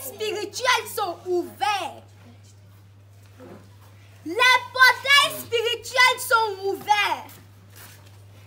spirituels sont ouverts. Les portails spirituels sont ouverts.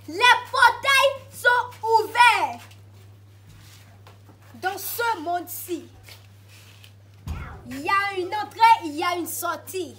Les portails sont ouverts. Dans ce monde-ci, il y a une entrée, il y a une sortie.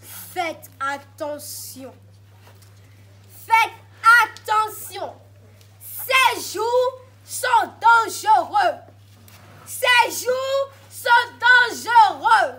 Faites attention. Faites attention. Ces jours sont dangereux. Ces jours sont dangereux.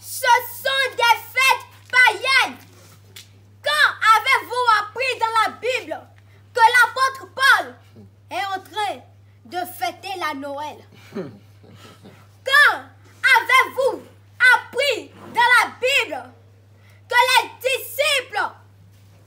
Ce sont des fêtes païennes. Quand avez-vous appris dans la Bible que l'apôtre Paul est en train de fêter la Noël? Quand avez-vous appris dans la Bible que les disciples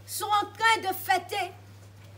sont en train de fêter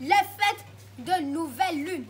les fêtes de nouvelle lune.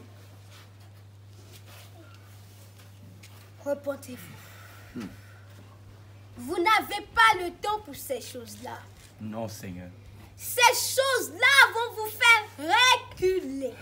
Repentez-vous. Vous n'avez pas le temps pour ces choses-là. Non, Seigneur. Ces choses-là vont vous faire reculer.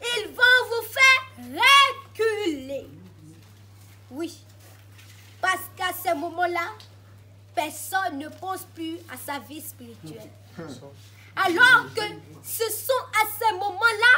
Ils vont vous faire reculer. Oui. Parce qu'à ce moment-là, personne ne pense plus à sa vie spirituelle. Alors que ce sont à ce moment-là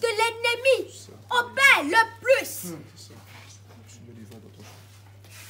que l'ennemi opère le plus.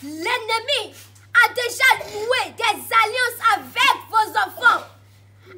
L'ennemi a déjà noué des alliances avec vos enfants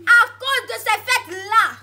à cause de ces fêtes-là.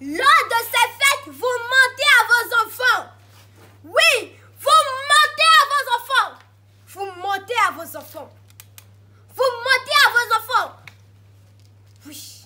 Lors de ces fêtes, vous mentez à vos enfants. Oui, vous mentez à vos enfants. Vous mentez à vos enfants. Vous mentez à vos enfants. Oui.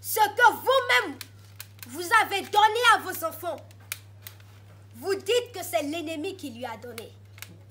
Ce que vous-même, vous avez donné à vos enfants, vous dites que c'est l'ennemi qui lui a donné.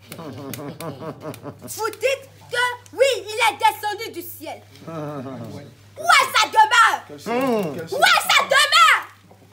Vous dites que oui, il est descendu du ciel. Où est sa demeure? Où est sa demeure?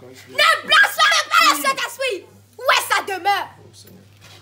Ne blasphèmez pas le Saint-Esprit. Où est sa demeure?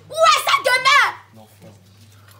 Où est sa demeure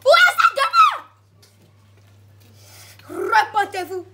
Où est sa demeure Repentez-vous.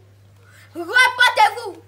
Repentez-vous.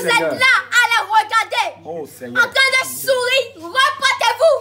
Oh, vous Seigneur. êtes là à les regarder. Oh En Seigneur. train de sourire. Reportez-vous.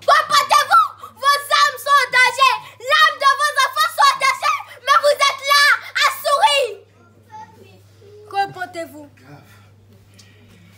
Reportez-vous. Vos âmes sont en danger. L'âme de vos enfants sont en danger. Mais vous êtes là à sourire. Reportez-vous.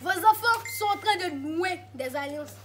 Vos enfants sont en train de nouer des alliances.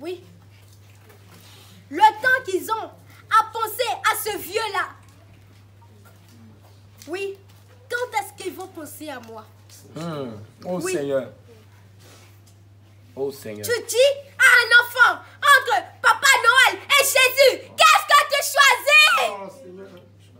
Oui. Le temps qu'ils ont à penser à ce vieux-là. Oui. Quand est-ce qu'ils vont penser à moi Hmm. Oh Oui. Seigneur. Oh Seigneur. Tu dis à un enfant entre Papa Noël et Jésus, qu'est-ce que tu choisis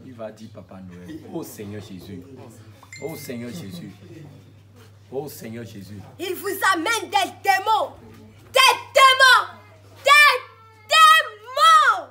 Il va dire Papa Noël. Oh Seigneur Jésus. Oh Seigneur Jésus. Oh Seigneur Jésus. Il vous amène des démons. Des démons. Des démons.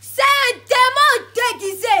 C'est un démon déguisé.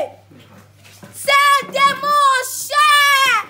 C'est un démon en chair.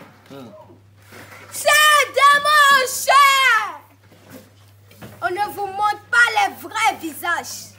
C'est un démon en chair. On ne vous montre pas les vrais visages.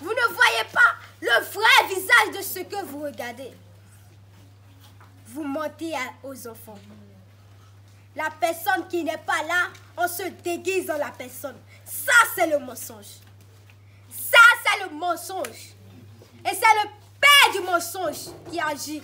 Vous ne voyez pas le vrai visage de ce que vous regardez. Aux enfants. La personne qui n'est pas là, on se déguise dans la personne. Ça, c'est le mensonge. Ça, c'est le mensonge. Et c'est le père du mensonge qui agit.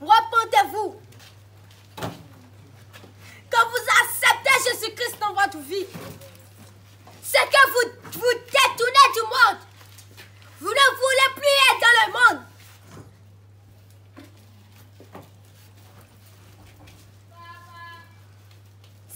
Repentez-vous. Quand vous acceptez Jésus-Christ dans votre vie, c'est que vous vous détournez du monde. Vous ne voulez plus être dans le monde.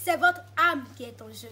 C'est votre âme qui est en jeu.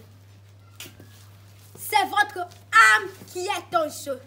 C'est votre âme qui est en jeu.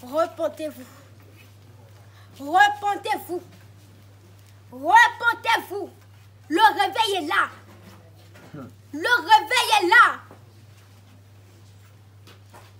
Repentez-vous. Repentez-vous. Repentez-vous. Le réveil est là. Le réveil est là.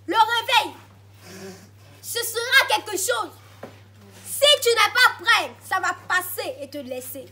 Le réveil, ce sera quelque chose. Si tu n'es pas prêt, ça va passer et te laisser.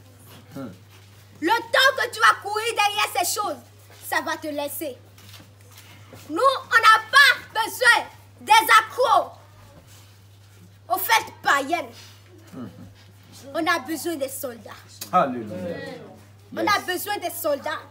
Le temps que tu vas courir derrière ces choses, ça va te laisser. Nous, on n'a pas besoin des accros aux fêtes païennes. On a besoin des soldats. Alléluia. On a besoin des soldats.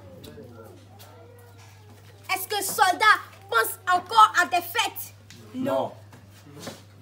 Est-ce que soldats pensent encore à des fêtes? Non.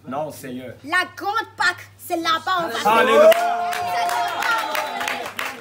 Non, Seigneur. La grande Pâque, c'est là-bas. Alléluia. C'est là-bas.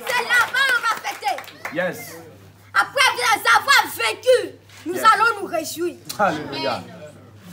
C'est là-bas on va fêter. Yes. Après les avoir vaincus, nous Yes. allons nous réjouir. Alléluia.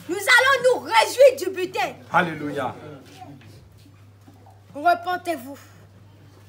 Nous allons nous réjouir du butin. Alléluia. Repentez-vous.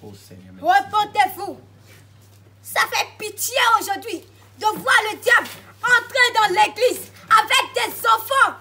Oh. Repentez-vous. Ça fait pitié aujourd'hui de voir le diable entrer dans l'église avec des enfants.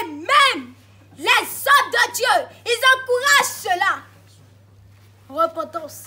Et même les hommes de Dieu, ils encouragent cela. Repentance.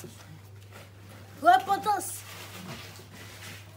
Repentance.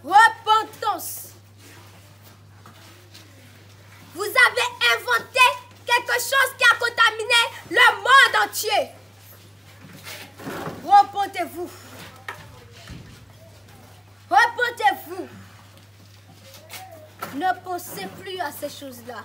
Repentance. Vous avez inventé quelque chose qui a contaminé le monde entier. Repentez-vous. Repentez-vous. Ne pensez plus à ces choses-là.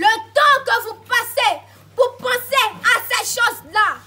Le temps que vous passez pour penser à ces choses-là,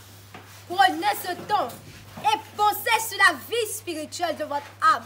prenez ce temps et pensez sur la vie spirituelle de votre âme.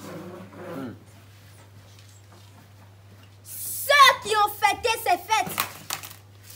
Ceux qui ont fêté ces fêtes,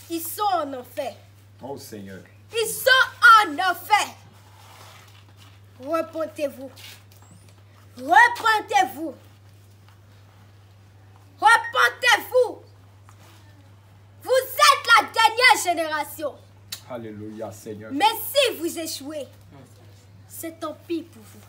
ils sont en enfer. Oh Seigneur. Ils sont en enfer. Repentez-vous. Repentez-vous. Repentez-vous. Vous êtes la dernière génération. Alléluia, Seigneur. Mais si vous échouez, c'est tant pis pour vous.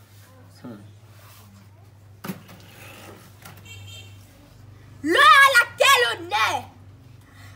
L'heure à laquelle on est,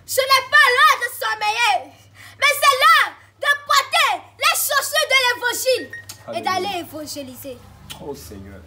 ce n'est pas l'heure de sommeiller, mais c'est l'heure de porter les chaussures de l'évangile et d'aller évangéliser. Oh Seigneur.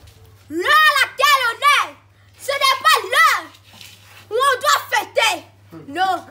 L'heure à laquelle on est, ce n'est pas l'heure où on doit fêter. Non.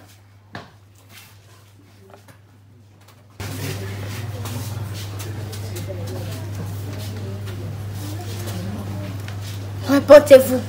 Repentez-vous.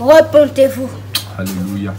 Repentez-vous. Alléluia.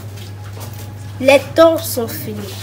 Les temps sont finis.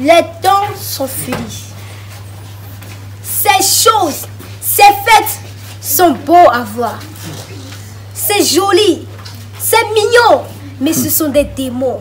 Les temps sont finis. Ces choses, ces fêtes sont beaux à voir. C'est joli, c'est mignon, mais ce sont des démons.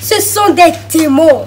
Ce sont des démons.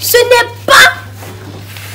Ce n'est pas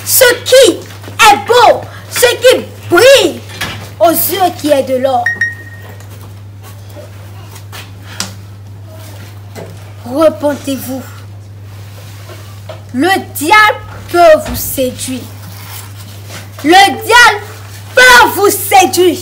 ce qui est beau, ce qui brille aux yeux qui est de l'or. Repentez-vous. Le diable peut vous séduire. Le diable peut vous séduire.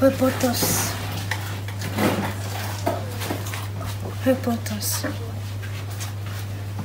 Repentance. Repentance.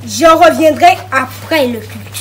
Je reviendrai après le culte.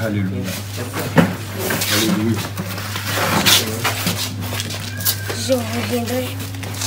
Alléluia. Alléluia. Je reviendrai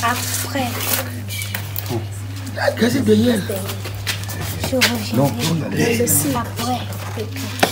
après le culte. Qu'est-ce que c'est Je Non, reviendrai après le culte.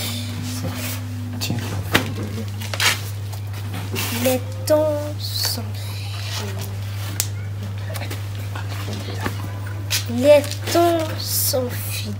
Les temps sont finis. Les temps sont finis.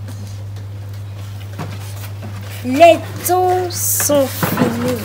Les temps sont finis.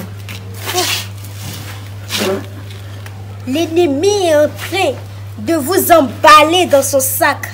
L'ennemi est en train de vous emballer dans son sac.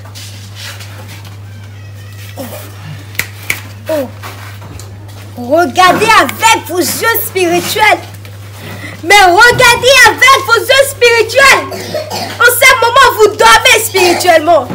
Oh. Oh. Regardez avec vos yeux spirituels. Mais regardez avec vos yeux spirituels. En ce moment, vous dormez spirituellement.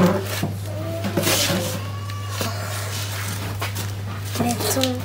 Les temps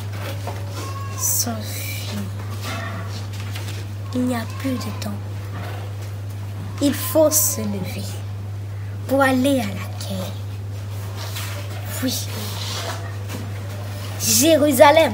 finis. Il n'y a plus de temps. Il faut se lever pour aller à la guerre. Oui. Jérusalem,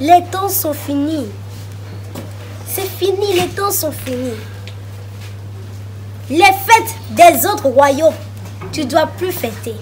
les temps sont finis. C'est fini, les temps sont finis. Les fêtes des autres royaumes, tu dois plus fêter.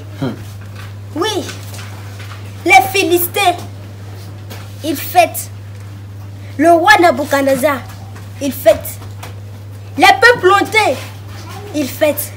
Oui, les Philistins, ils fêtent. Le roi Nabucodonosor, il fête. Les peuples ils fêtent.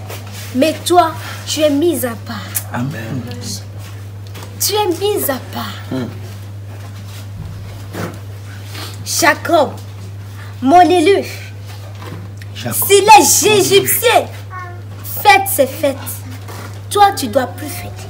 Mais toi, tu es mis à part. Amen. Tu es mis à part. Jacob, mon élu, si les Égyptiens fêtent ces fêtes, toi, tu dois plus fêter.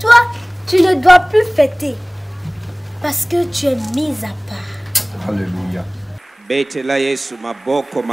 Toi, tu ne dois plus fêter parce que tu es mis à part. Alléluia.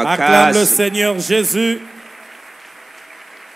Acclame le Seigneur Jésus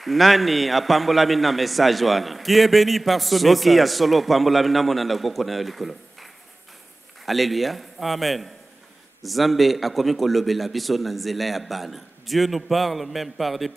nani apambolami na message wana? Qui est béni par ce soki ya message? solo opambolami namona na loboko na yo likolo alleluya Amen. nzambe akomi kolobela biso na nzela ya bana. Dieu nous parle même par des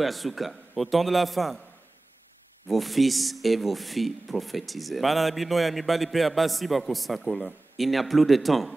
ya suka. Au temps de la fin, vos fils et vos filles bakosakola. il n'y a plus de temps.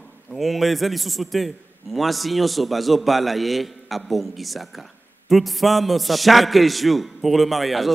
Abongisaka. Toute femme chaque s'apprête jour. pour le mariage.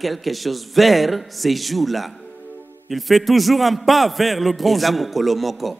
Quelque chose vers ces jours-là il fait toujours un pas vers le grand eza jour. mokolo moko.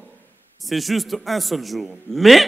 C'est juste un seul jour. Mais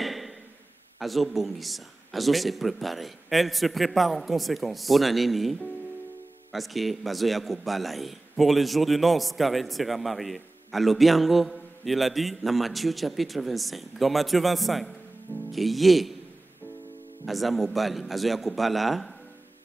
azobongisa azose préparer elle se prépare en conséquence. Mpo na nini? Parce que bazoya kobala ye. Pour les jours du noces car elle sera mariée. Alobi yango? Il a dit na matthieu chapitre 25 dans Matthieu 25 ke ye aza mobali azoya kobala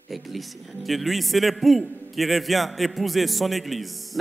eglise. Que lui c'est l'époux qui revient épouser son église.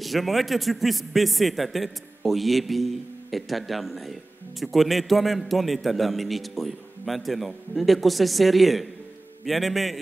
J'aimerais que tu puisses baisser ta tête. Tu connais toi-même ton état d'âme. maintenant. Bien-aimé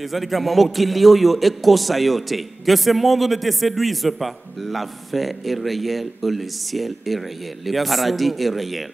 que ce monde ne te séduise pas. La fin est réelle et le ciel est réel le paradis est réel.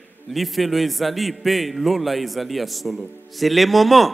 C'est le moment.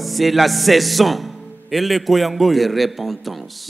C'est la saison de repentance.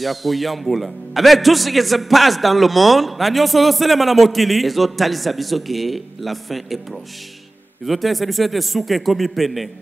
avec tout ce qui se passe dans le monde biso ke la fin est proche.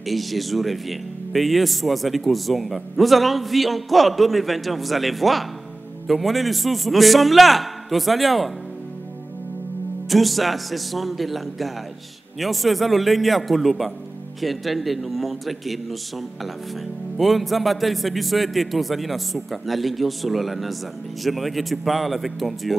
et jésus revient. Nous allons vivre encore 2021, vous allez voir. Nous sommes là. Tout ça, ce sont des langages qui est en train de nous montrer que nous sommes à la fin. j'aimerais que tu parles avec ton dieu.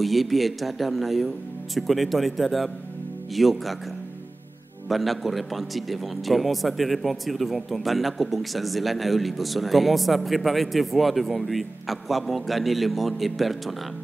Tu connais ton état d'âme? Commence à te repentir devant ton dieu. Commence à préparer tes voies devant lui. À quoi bon gagner le monde et perdre ton âme?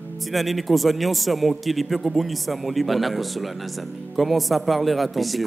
Commence à parler à ton dieu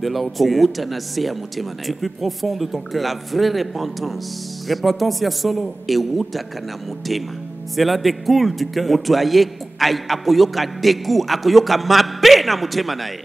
de là où tu es. Du plus profond de ton la cœur vraie repentance. Repentance ya solo. Ewutaka na motema. Cela découle du cœur.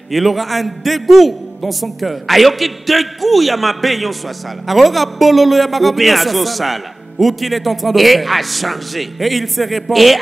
Il aura un dégoût dans son cœur. Ou bien ou qu'il est en train de et faire. a changé. Et il se répand. Et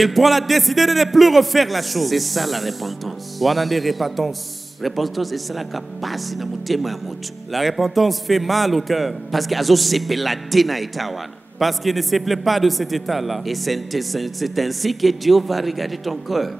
il prend la décider de ne plus refaire la chose. C'est ça la repentance. Repentance. Repentance esalaka pasi na motema ya motu la repentance fait mal au cœur. Parce que azosepela te na eta wana. Parce qu'il ne se plaît pas de cet état là et c'est ainsi que dieu va regarder ton cœur.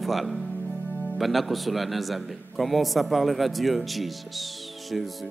Voilà. Commence à parler à dieu? Jesus jésus.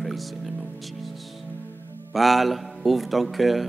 Praise the name of jesus. Parle ouvre ton cœur.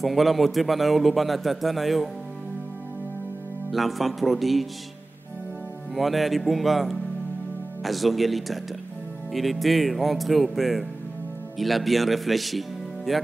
Fongola motema na yo loba na tata na yo. L'enfant prodige. Mwana ya libunga. Azongeli tata. Il était rentré au père il a bien réfléchi. Eza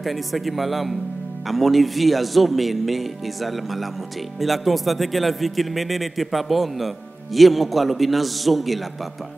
malamu. Te il a constaté que la vie qu'il menait n'était pas bonne.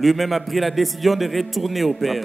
Lui-même a pris la décision de retourner au père.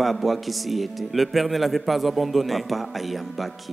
Le père ne l'avait pas abandonné.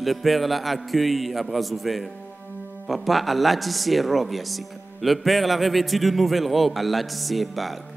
Le père l'a accueilli à bras ouverts. Le père l'a revêtu d'une nouvelle robe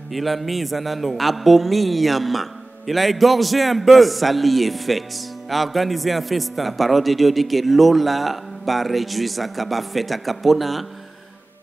il a mis un anneau il a égorgé un bœuf. Fete a organisé un la festin parole de dieu dit que lola barejuisaka bafetaka mpona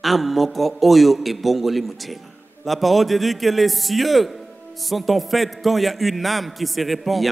ame moko oyo ebongoli motema. La parole de Dieu que les cieux sont en fait quand il y a une âme qui se répand.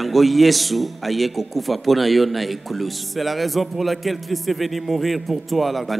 C'est la raison pour laquelle Christ est venu mourir pour toi à la croix.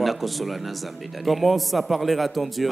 commence à parler à ton Dieu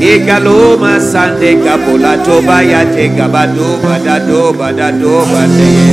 Egaloma sande kabola toba ya da da te gabado badado badado badeye.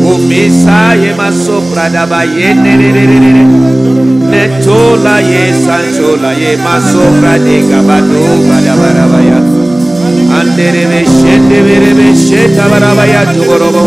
Umisa ye masopra da ba ye nerererere. Netola ye sanchola ye masopra de gabado badabara baya. Da Andere ve shende vere ve sheta barabaya tugorobo.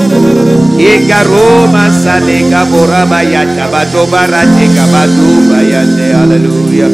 Egaroma sande kabora baya tabado barate gabado bayande hallelujah.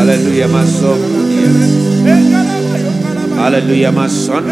Hallelujah, my soul. Hallelujah, my son.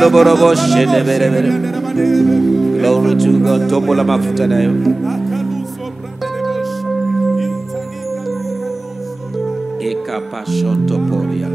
Glory to God. Topola mafuta na yo. Eka passion toporia.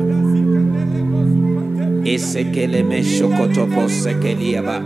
Esekele me shokotopo sekeliaba.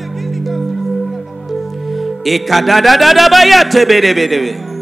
Eka da da da da ba ya tebere bere bere.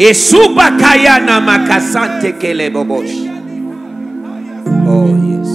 Ekadadadadabayatebedebedebe esubakayana makasante keleboboshi oh yes.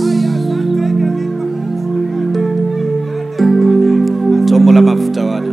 Tombola mafuta wana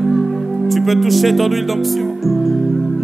tu peux toucher ton huile d'onction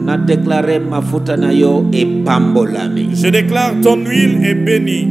na deklare mafuta na yo epambolami je déclare ton huile est bénie.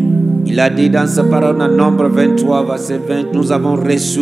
Il a dit dans sa parole en nombre 23, verset 20, nous avons reçu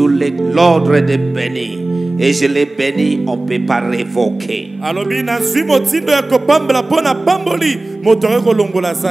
l'ordre de bénir. Et je l'ai béni, on ne peut pas révoquer.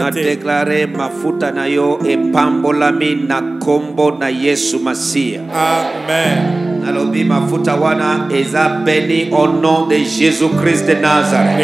na déclaré mafuta na yo epambolami na kombo na Yesu Masia. amen Nalobi mafuta wana eza béni au nom de Jésus-Christ de Nazareth.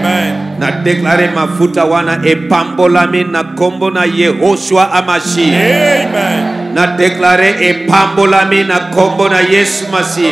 amen Na déclaré mafuta wana epambolami na kombo na Yehoshua Amashia. amen nadeklare epambolami na kombo na yesu masiya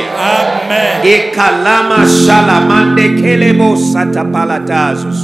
ekalama shalamande kelebo satapalatazus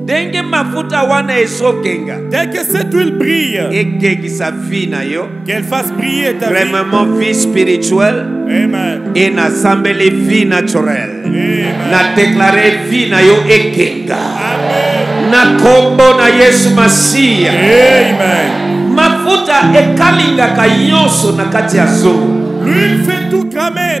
ndenge mafuta wana ezokenga Dès que cette huile brille, ekengisa vi na yo. Qu'elle fasse briller ta vie. vraiment vie spirituelle. Amen. e nasambeli vie naturelle Amen. nadeklare vi na yo ekenga Amen. Na kombo na yesu masiya Amen. mafuta ekalingaka nyonso na kati ya zongo L'huile fait tout cramer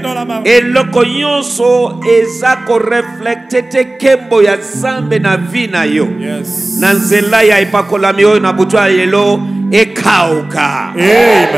dans la marmite. eloko nyonso eza koreflekte te nkembo ya nzambe na vi na yo Yes. na nzela ya epakolami oyo na butu ya lelo ekauka. Amen.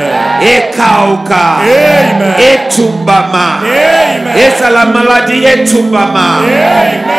ekauka. Amen. etumbama. Amen. ezala maladi etumbama.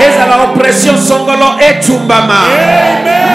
Ezala opression songolo etumbama.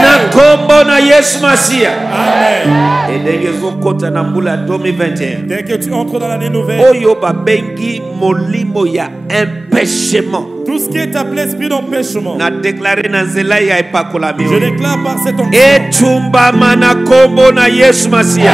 Na nkombo na yesu masiya Amen. ndenge ezokɔta na mbula ya 2021 Dès que tu entres dans l'année nouvelle, oyo babengi molimo ya empêchement tout ce qui est appelé esprit d'empêchement, na deklare na nzela ya epakolami je déclare par cette onction, etumbama na nkombo na yesu masiya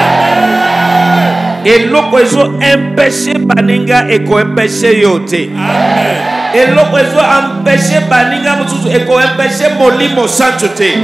eloko ezoempeshe baninga ekoempeshe yo te Amen. eloko ezoempeshe baninga mosusu ekoempeshe molimo santu te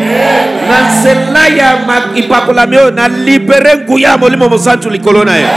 na nzela ya epakolami oyo na libere nguya ya molimo mosantu likolo na yo.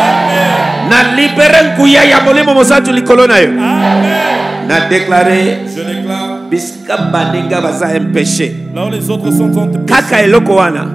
Na libere nguya ya molimo mosantu likolo na yo Na deklare Je déclare, bisika baninga baza empêchés. kaka eloko wana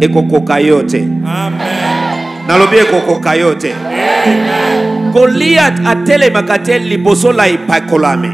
ekokoka yo te. Amen. nalobi ekokoka yo te. Goliat atelemaka te liboso la epakolami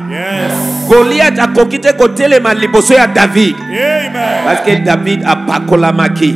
goliat akoki te kotelema liboso ya david. Amen. parce que david apakolamaki.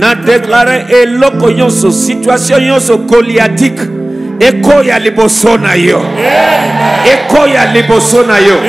Na deklare eloko nyonso situation nyonso goliatike ekoya liboso na yo. Amen. ekoya liboso na yo.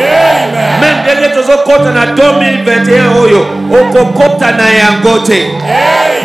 Me ndenge tozokɔta na 2021 oyo okokɔta na yango te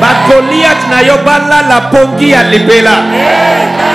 bagoliat na yo balala pongi ya libela.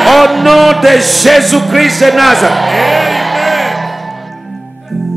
Au nom de jésus christ de nazareth.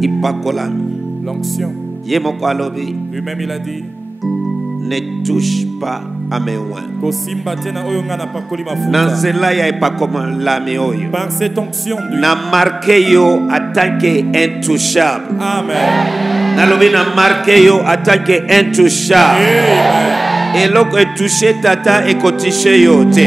Ipakolami L'onction. ye moko alobi. Lui-même, il a dit, ne touche pas oins Kosimba tena oyo nga na pakoli na mafuta. nzela ya epakolami oyo Par cette onction d'huile. na marke yo atanke intouchable Amen. nalobi na marke yo atanke intouchable Amen. eloko etushe tata ekotushe yo te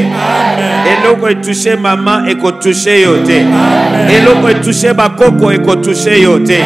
Amen. eloko etushe mama ekotushe yo te Amen. eloko etushe bakoko ekotushe yo te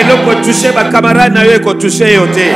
eloko etushe bakamarade na yo ekotushe yo te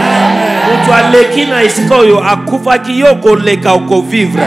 moto aleki na esika oyo akufaki yo koleka okovivre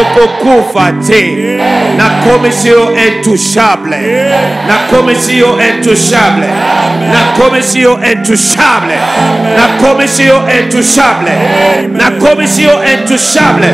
okokufa te. Nakomisi yo intouchable nakomisi yo intouchable nakomisi yo intouchable nakomisi yo intouchable nakomisi yo intouchable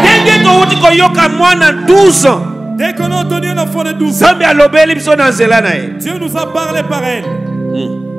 ndenge towuti koyoka mwana 12 ans Dès qu'on a entendu un enfant de 12 ans, Dieu nous a parlé par elle. Yes.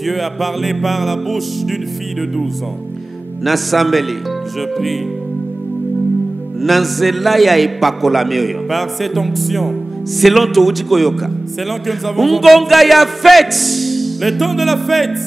Dieu a parlé par la bouche d'une fille de 12 ans. Je prie. Par cette onction, selon que nous avons le temps de la fête,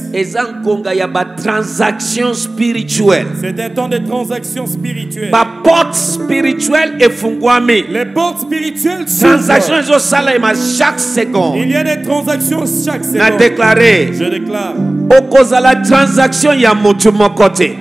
c'est un temps de transactions spirituelles. Baporte spirituelle efungwami Les portes spirituelles transaction ezosalema chaque seconde. Il y a des transactions chaque na seconde. deklare Je déclare. okozala transaction ya motu moko te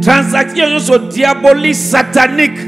transaction nyonso diaboli satanique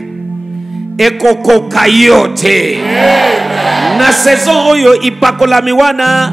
ekokoka yo te na saison oyo ipakolami wana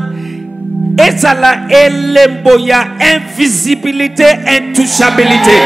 ezala elembo ya invisibilité intouchabilité.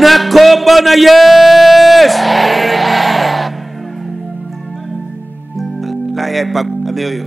Na kombo na yesu la ya epakolami oyo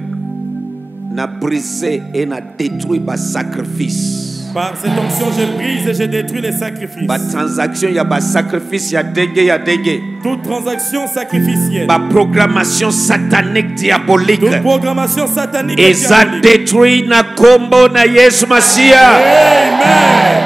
na brise e na détruit basacrifice Par cette onction, je brise et je détruis les sacrifices. batransaction ya basacrifice ya ndenge ya ndenge Toute transaction sacrificielle. baprogrammation satanique diabolique Toute programmation satanique. et diabolique. détruit na kombo na yesu masiya Amen.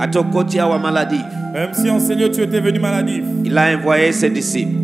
atokoti awa maladie Même si en Seigneur tu étais venu maladif, il a envoyé ses disciples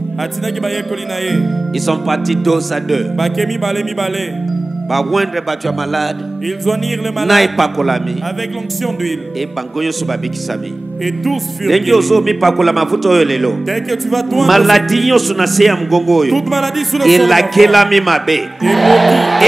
Ils sont partis dos à deux. Malade. Ils onirent le malade avec l'onction d'huile. Et tous furent ndenge ozomipakola mafuta oyo lelo maladi nyonso na se ya mongongo oyo elakelami mabe.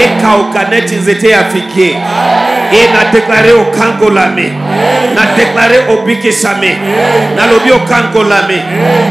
Ekauka neti nzete ya fikie e nadeklare okangolami nadeklare obikisami. Nalobi okangolami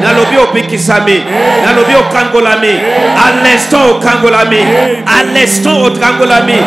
nalobi obikisami. Nalobi okangolami à l'instant okangolami à l'instant okangolami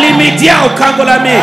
l'immédiat okangolami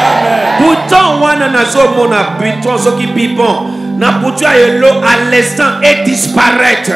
buton wana nazomona buton soki bibon. Na butu ya yelo à l'instant et disparaître.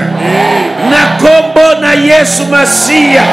Na kombo na yesu masiya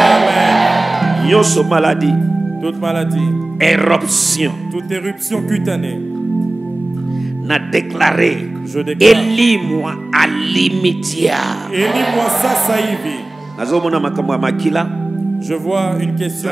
nyonso maladi toute maladie. Éruption. Toute éruption cutanée. Na déclaré elimwa à l'immédiat. Elimwa sasa hivi nazomona makambo ya makila je vois une question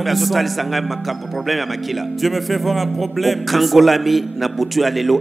Dieu me fait voir un problème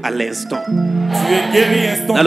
à l'instant. Tu es guéri instantanément.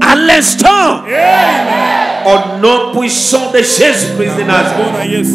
À l'instant. Au nom puissant de jésus. Christ de nazareth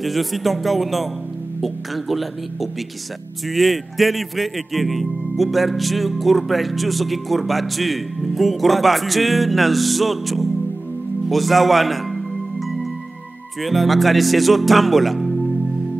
que je cite ton cas ou non okangolami obikisa tu es délivré et guéri. Couverture courbature soki courbature. Courbature. courbature na nzoto oza wana tu es là makanisi ezotambola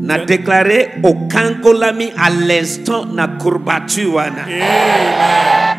na deklare okangolami à l'instant na courbature wana.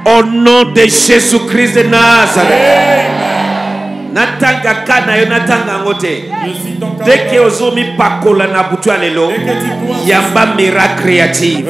Au nom de jésus christ de nazareth ka na yo natanga yango te. Je cite ton cas deke ozomipakola na butu ya lelo yamba miracle. Créative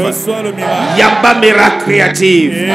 yamba miracle créative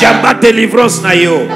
yamba délivrance na yo.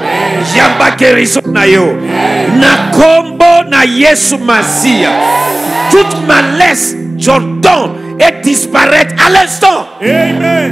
Yamba guérison na yo. Na kombo na yesu masiya toute malaise jordan et disparaître à l'instant.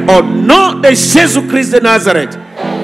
Au nom de jésus christ de nazareth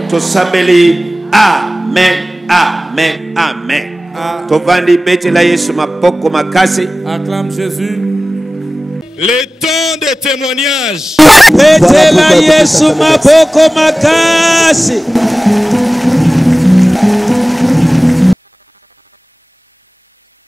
tosambeli amen amen amen tovandi betela yesu mapoko makasi. Acclame Jésus. Le temps de témoignage. Betela yesu maboko makasi.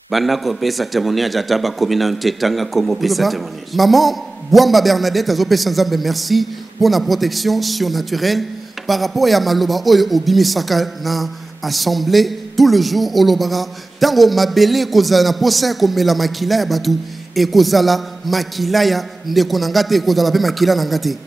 Banda kopesa témoignage ata bakomi nano te tanga kombo opesa témoignage. Maman Bwamba Bernadette azopesa nzambe merci pour la protection surnaturelle par rapport à maloba oyo obimisaka na assemblée tout le jour olobaka tango mabele kozala na posa ya komela makila ya bato ekozala makila ya ndeko na nga te ekozala mpe makila na nga te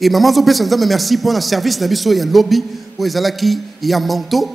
e mama azopesa nzambe merci mpo na service na biso ya lobi oyo ezalaki ya manto.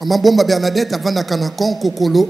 Mama Bwamba Bernadette avandaka na kon kokolo.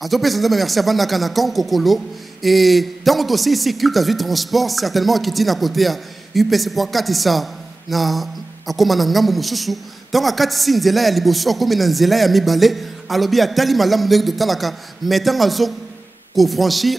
Azopesa nzambe merci avandaka na kan kokolo. E ntango tosilisi culte azwi transport certainement akiti na kote ya upc mpo akatisa na akóma na ntango akatisi nzela ya liboso akómi na nzela ya mibale alobi atali malamu ndenge totalaka me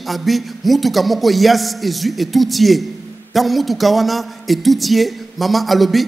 abi mutuka moko yas ezwi ye ntango mutuka wana ye mama alobi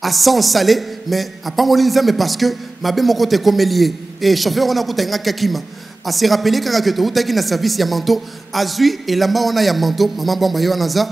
asensale mais apangoli nzambe parce que mabe moko te ekomeli ye e chauffeur wana kuta engaki akima ase rappele kaka ke toutaki na service ya manto azwi elamba wana ya manto mama bwamba ye wana aza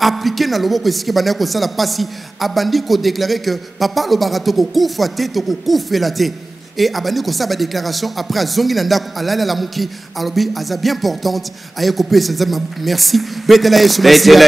aplike na loboko esika bandaki kosala mpasi abandi kodeklare ke papa alobaka tokokufa te tokokufela te e abandi kosala badéclaration après azongi na ndako alali alamuki alobi aza bien importante aye kopesa nzambe merci. Betela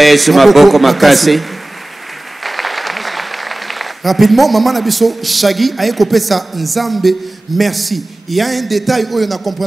yesu maboko makasi Rapidement, maman Nabiso Shagi a kopesa Nzambe merci. Il y a un détail où on a compris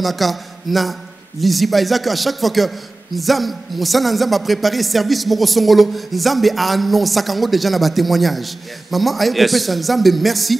na Liziba Isaac à chaque fois que Nzambe Moussana Nzambe a préparé service moko songolo Nzambe a annoncé kango déjà na ba témoignage. Maman a Yes. kopesa Nzambe merci.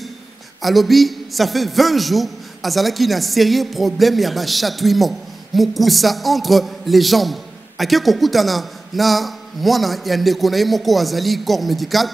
Alobi ça fait 20 jours azalaki na sérieux problème ya ba chatouillement. Mukusa entre les jambes. Ake kokuta na na mwana ya ndeko na ye moko azali corps médical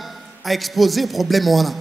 a exposé problème wana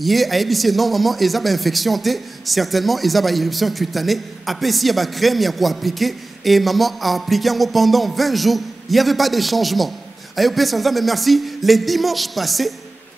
ye ayebisi ye normalement eza bainfection te certainement eza baéruption cutanée. Apesi ya bacrème ya koappliquer et maman a appliqué pendant 20 jours. Il n'y avait pas de changement. Ayopesa nzambe merci. Le dimanche passé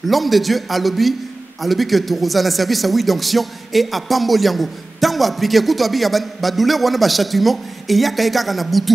l'homme de dieu alobi alobi ke tokozala na service oui d'onction et apamboli yango ntango appliqué kutu abika badouleur wana bachatouillement eyaka ye kaka na butu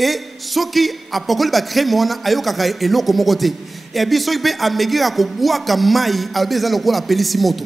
e soki apakoli bacreme wana ayokaka eloko moko te. Eyebi soki mpe amekika kobwaka mai alobi eza lokola apelisi moto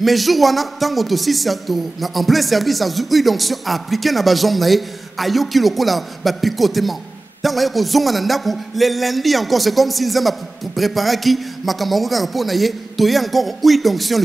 mais jour wana ntango tosisa to, na- en plein service azwi huile d'onction aapplike na bajambe na ye ayoki lokola bapicottement ntango aye kozonga na ndako le lundi encore c'est comme si nzambe apréparaki makambo yango kaka mpo na ye encore huile d'onction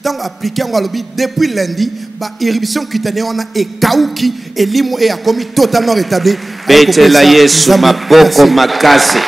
ntango aplike yango alobi depuis lundi baéruption cutanée wana ekauki elimo e akomi totalement rétabli betela yesu maboko makasi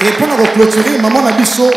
et mpo na koclôturer mama na biso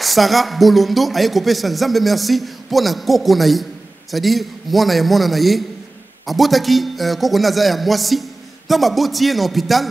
sara bolondo aye kopesa nzambe merci mpo na koko na ye c'est-à-dire mwana ya mwana na ye abotaki euh, koko na aza ya mwasi ntango baboti ye na hôpital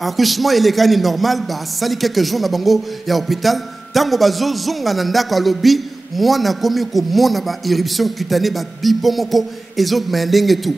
accouchement elekani normal basali quelques jours na bango ya hôpital ntango bazozonga na ndako alobi mwana akomi komona baéruption cutanée babibo moko ezobima ya tu.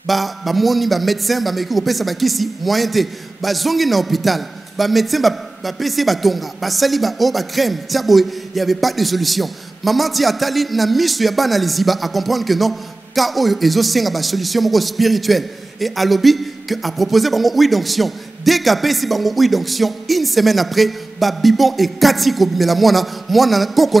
Ba- bamoni bamédecin bameki kopesa bakisi moyen te. Bazongi na hôpital bamédecin bapesi batonga basali ba- oyo bacrème tia boye y avait pas de solution. Mama ti atali na miso ya bana liziba acomprendre que non ka oyo ezosenga basolution moko spirituelle. Et alobi que apropose bango huile d'onction. Dès qu'apesi bango huile d'onction une semaine après babibon ekati kobimela mwana. Mwana koko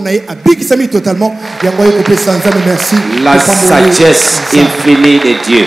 na ye abikisami totalement. Yango aye kopesa nzambe merci. La sagesse infinie de dieu.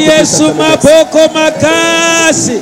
Yesu maboko makasi.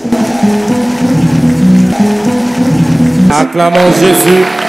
Acclamons Jésus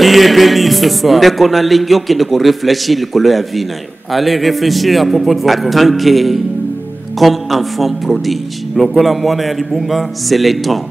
qui est béni ce soir? ndeko nalingi okende koreflechir likolo ya vi na yo. Allez réfléchir à propos de votre vie. tant que comme enfant prodige. Lokola mwana ya libunga, c'est le temps.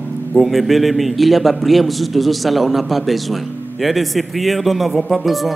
il y a baprière mosusu tozosala on n'a pas besoin Il y a de ces prières dont nous n'avons pas besoin.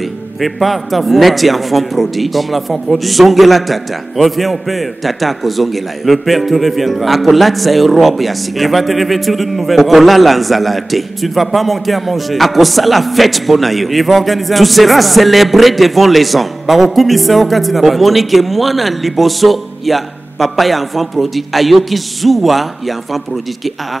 Prépare ta voix. neti enfant prodige Comme l'enfant prodigue. zongela tata Reviens au Père. tata akozongela yo Le Père te reviendra. akolatisa yo robe ya Il sika va te revêtir d'une nouvelle robe. okolala nzala te Tu ne vas pas manquer à manger. akosala fete mpo na yo Il va organiser un tu seras célébré devant les hommes bakokumisa yo kati na bato omoni ke mwana liboso ya papa ya enfant prodige ayoki zuwa ya enfant prodige ke aa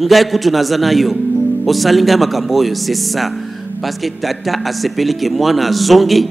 ngai kutu naza na yo osali ngai makambo oyo c'est ça. Parce que tata asepeli ke mwana azongi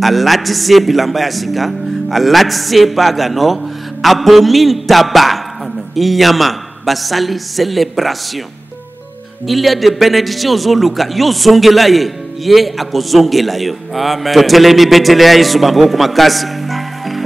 alatisi ye bilamba ya sika alatisi ye pagano abomi ntaba nyama basali célébration. Il y a des bénédictions ozoluka yo ozongela ye ye akozongela yo. Totelemi betele ya yesu maboko makasi.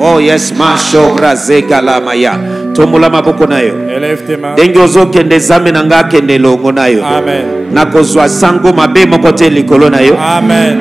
Oh yes mashobra zegalamaya tombola maboko na yo Élève tes mains. ndenge ozokende zambe na ngai akende elongo na yo Amen. Nakozwa sango mabe moko te likolo na yo.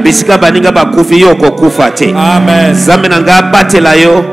Bisika baninga bakufi yo okokufa te. Amen. zambe na ngai abatela yo.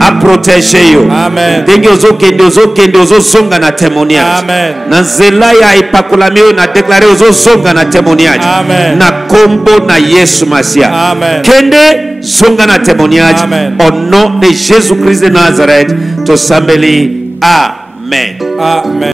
Aprotege yo. Amen. ndenge ozokende ozokende ozozonga na témoignage. Amen. na nzela ya epakolami oyo na deklare ozozonga na témoignage. Amen. na kombo na yesu masia. Amen. kende zonga na témoignage. Au nom de jésus christ de nazareth tosambeli. Amen. Amen.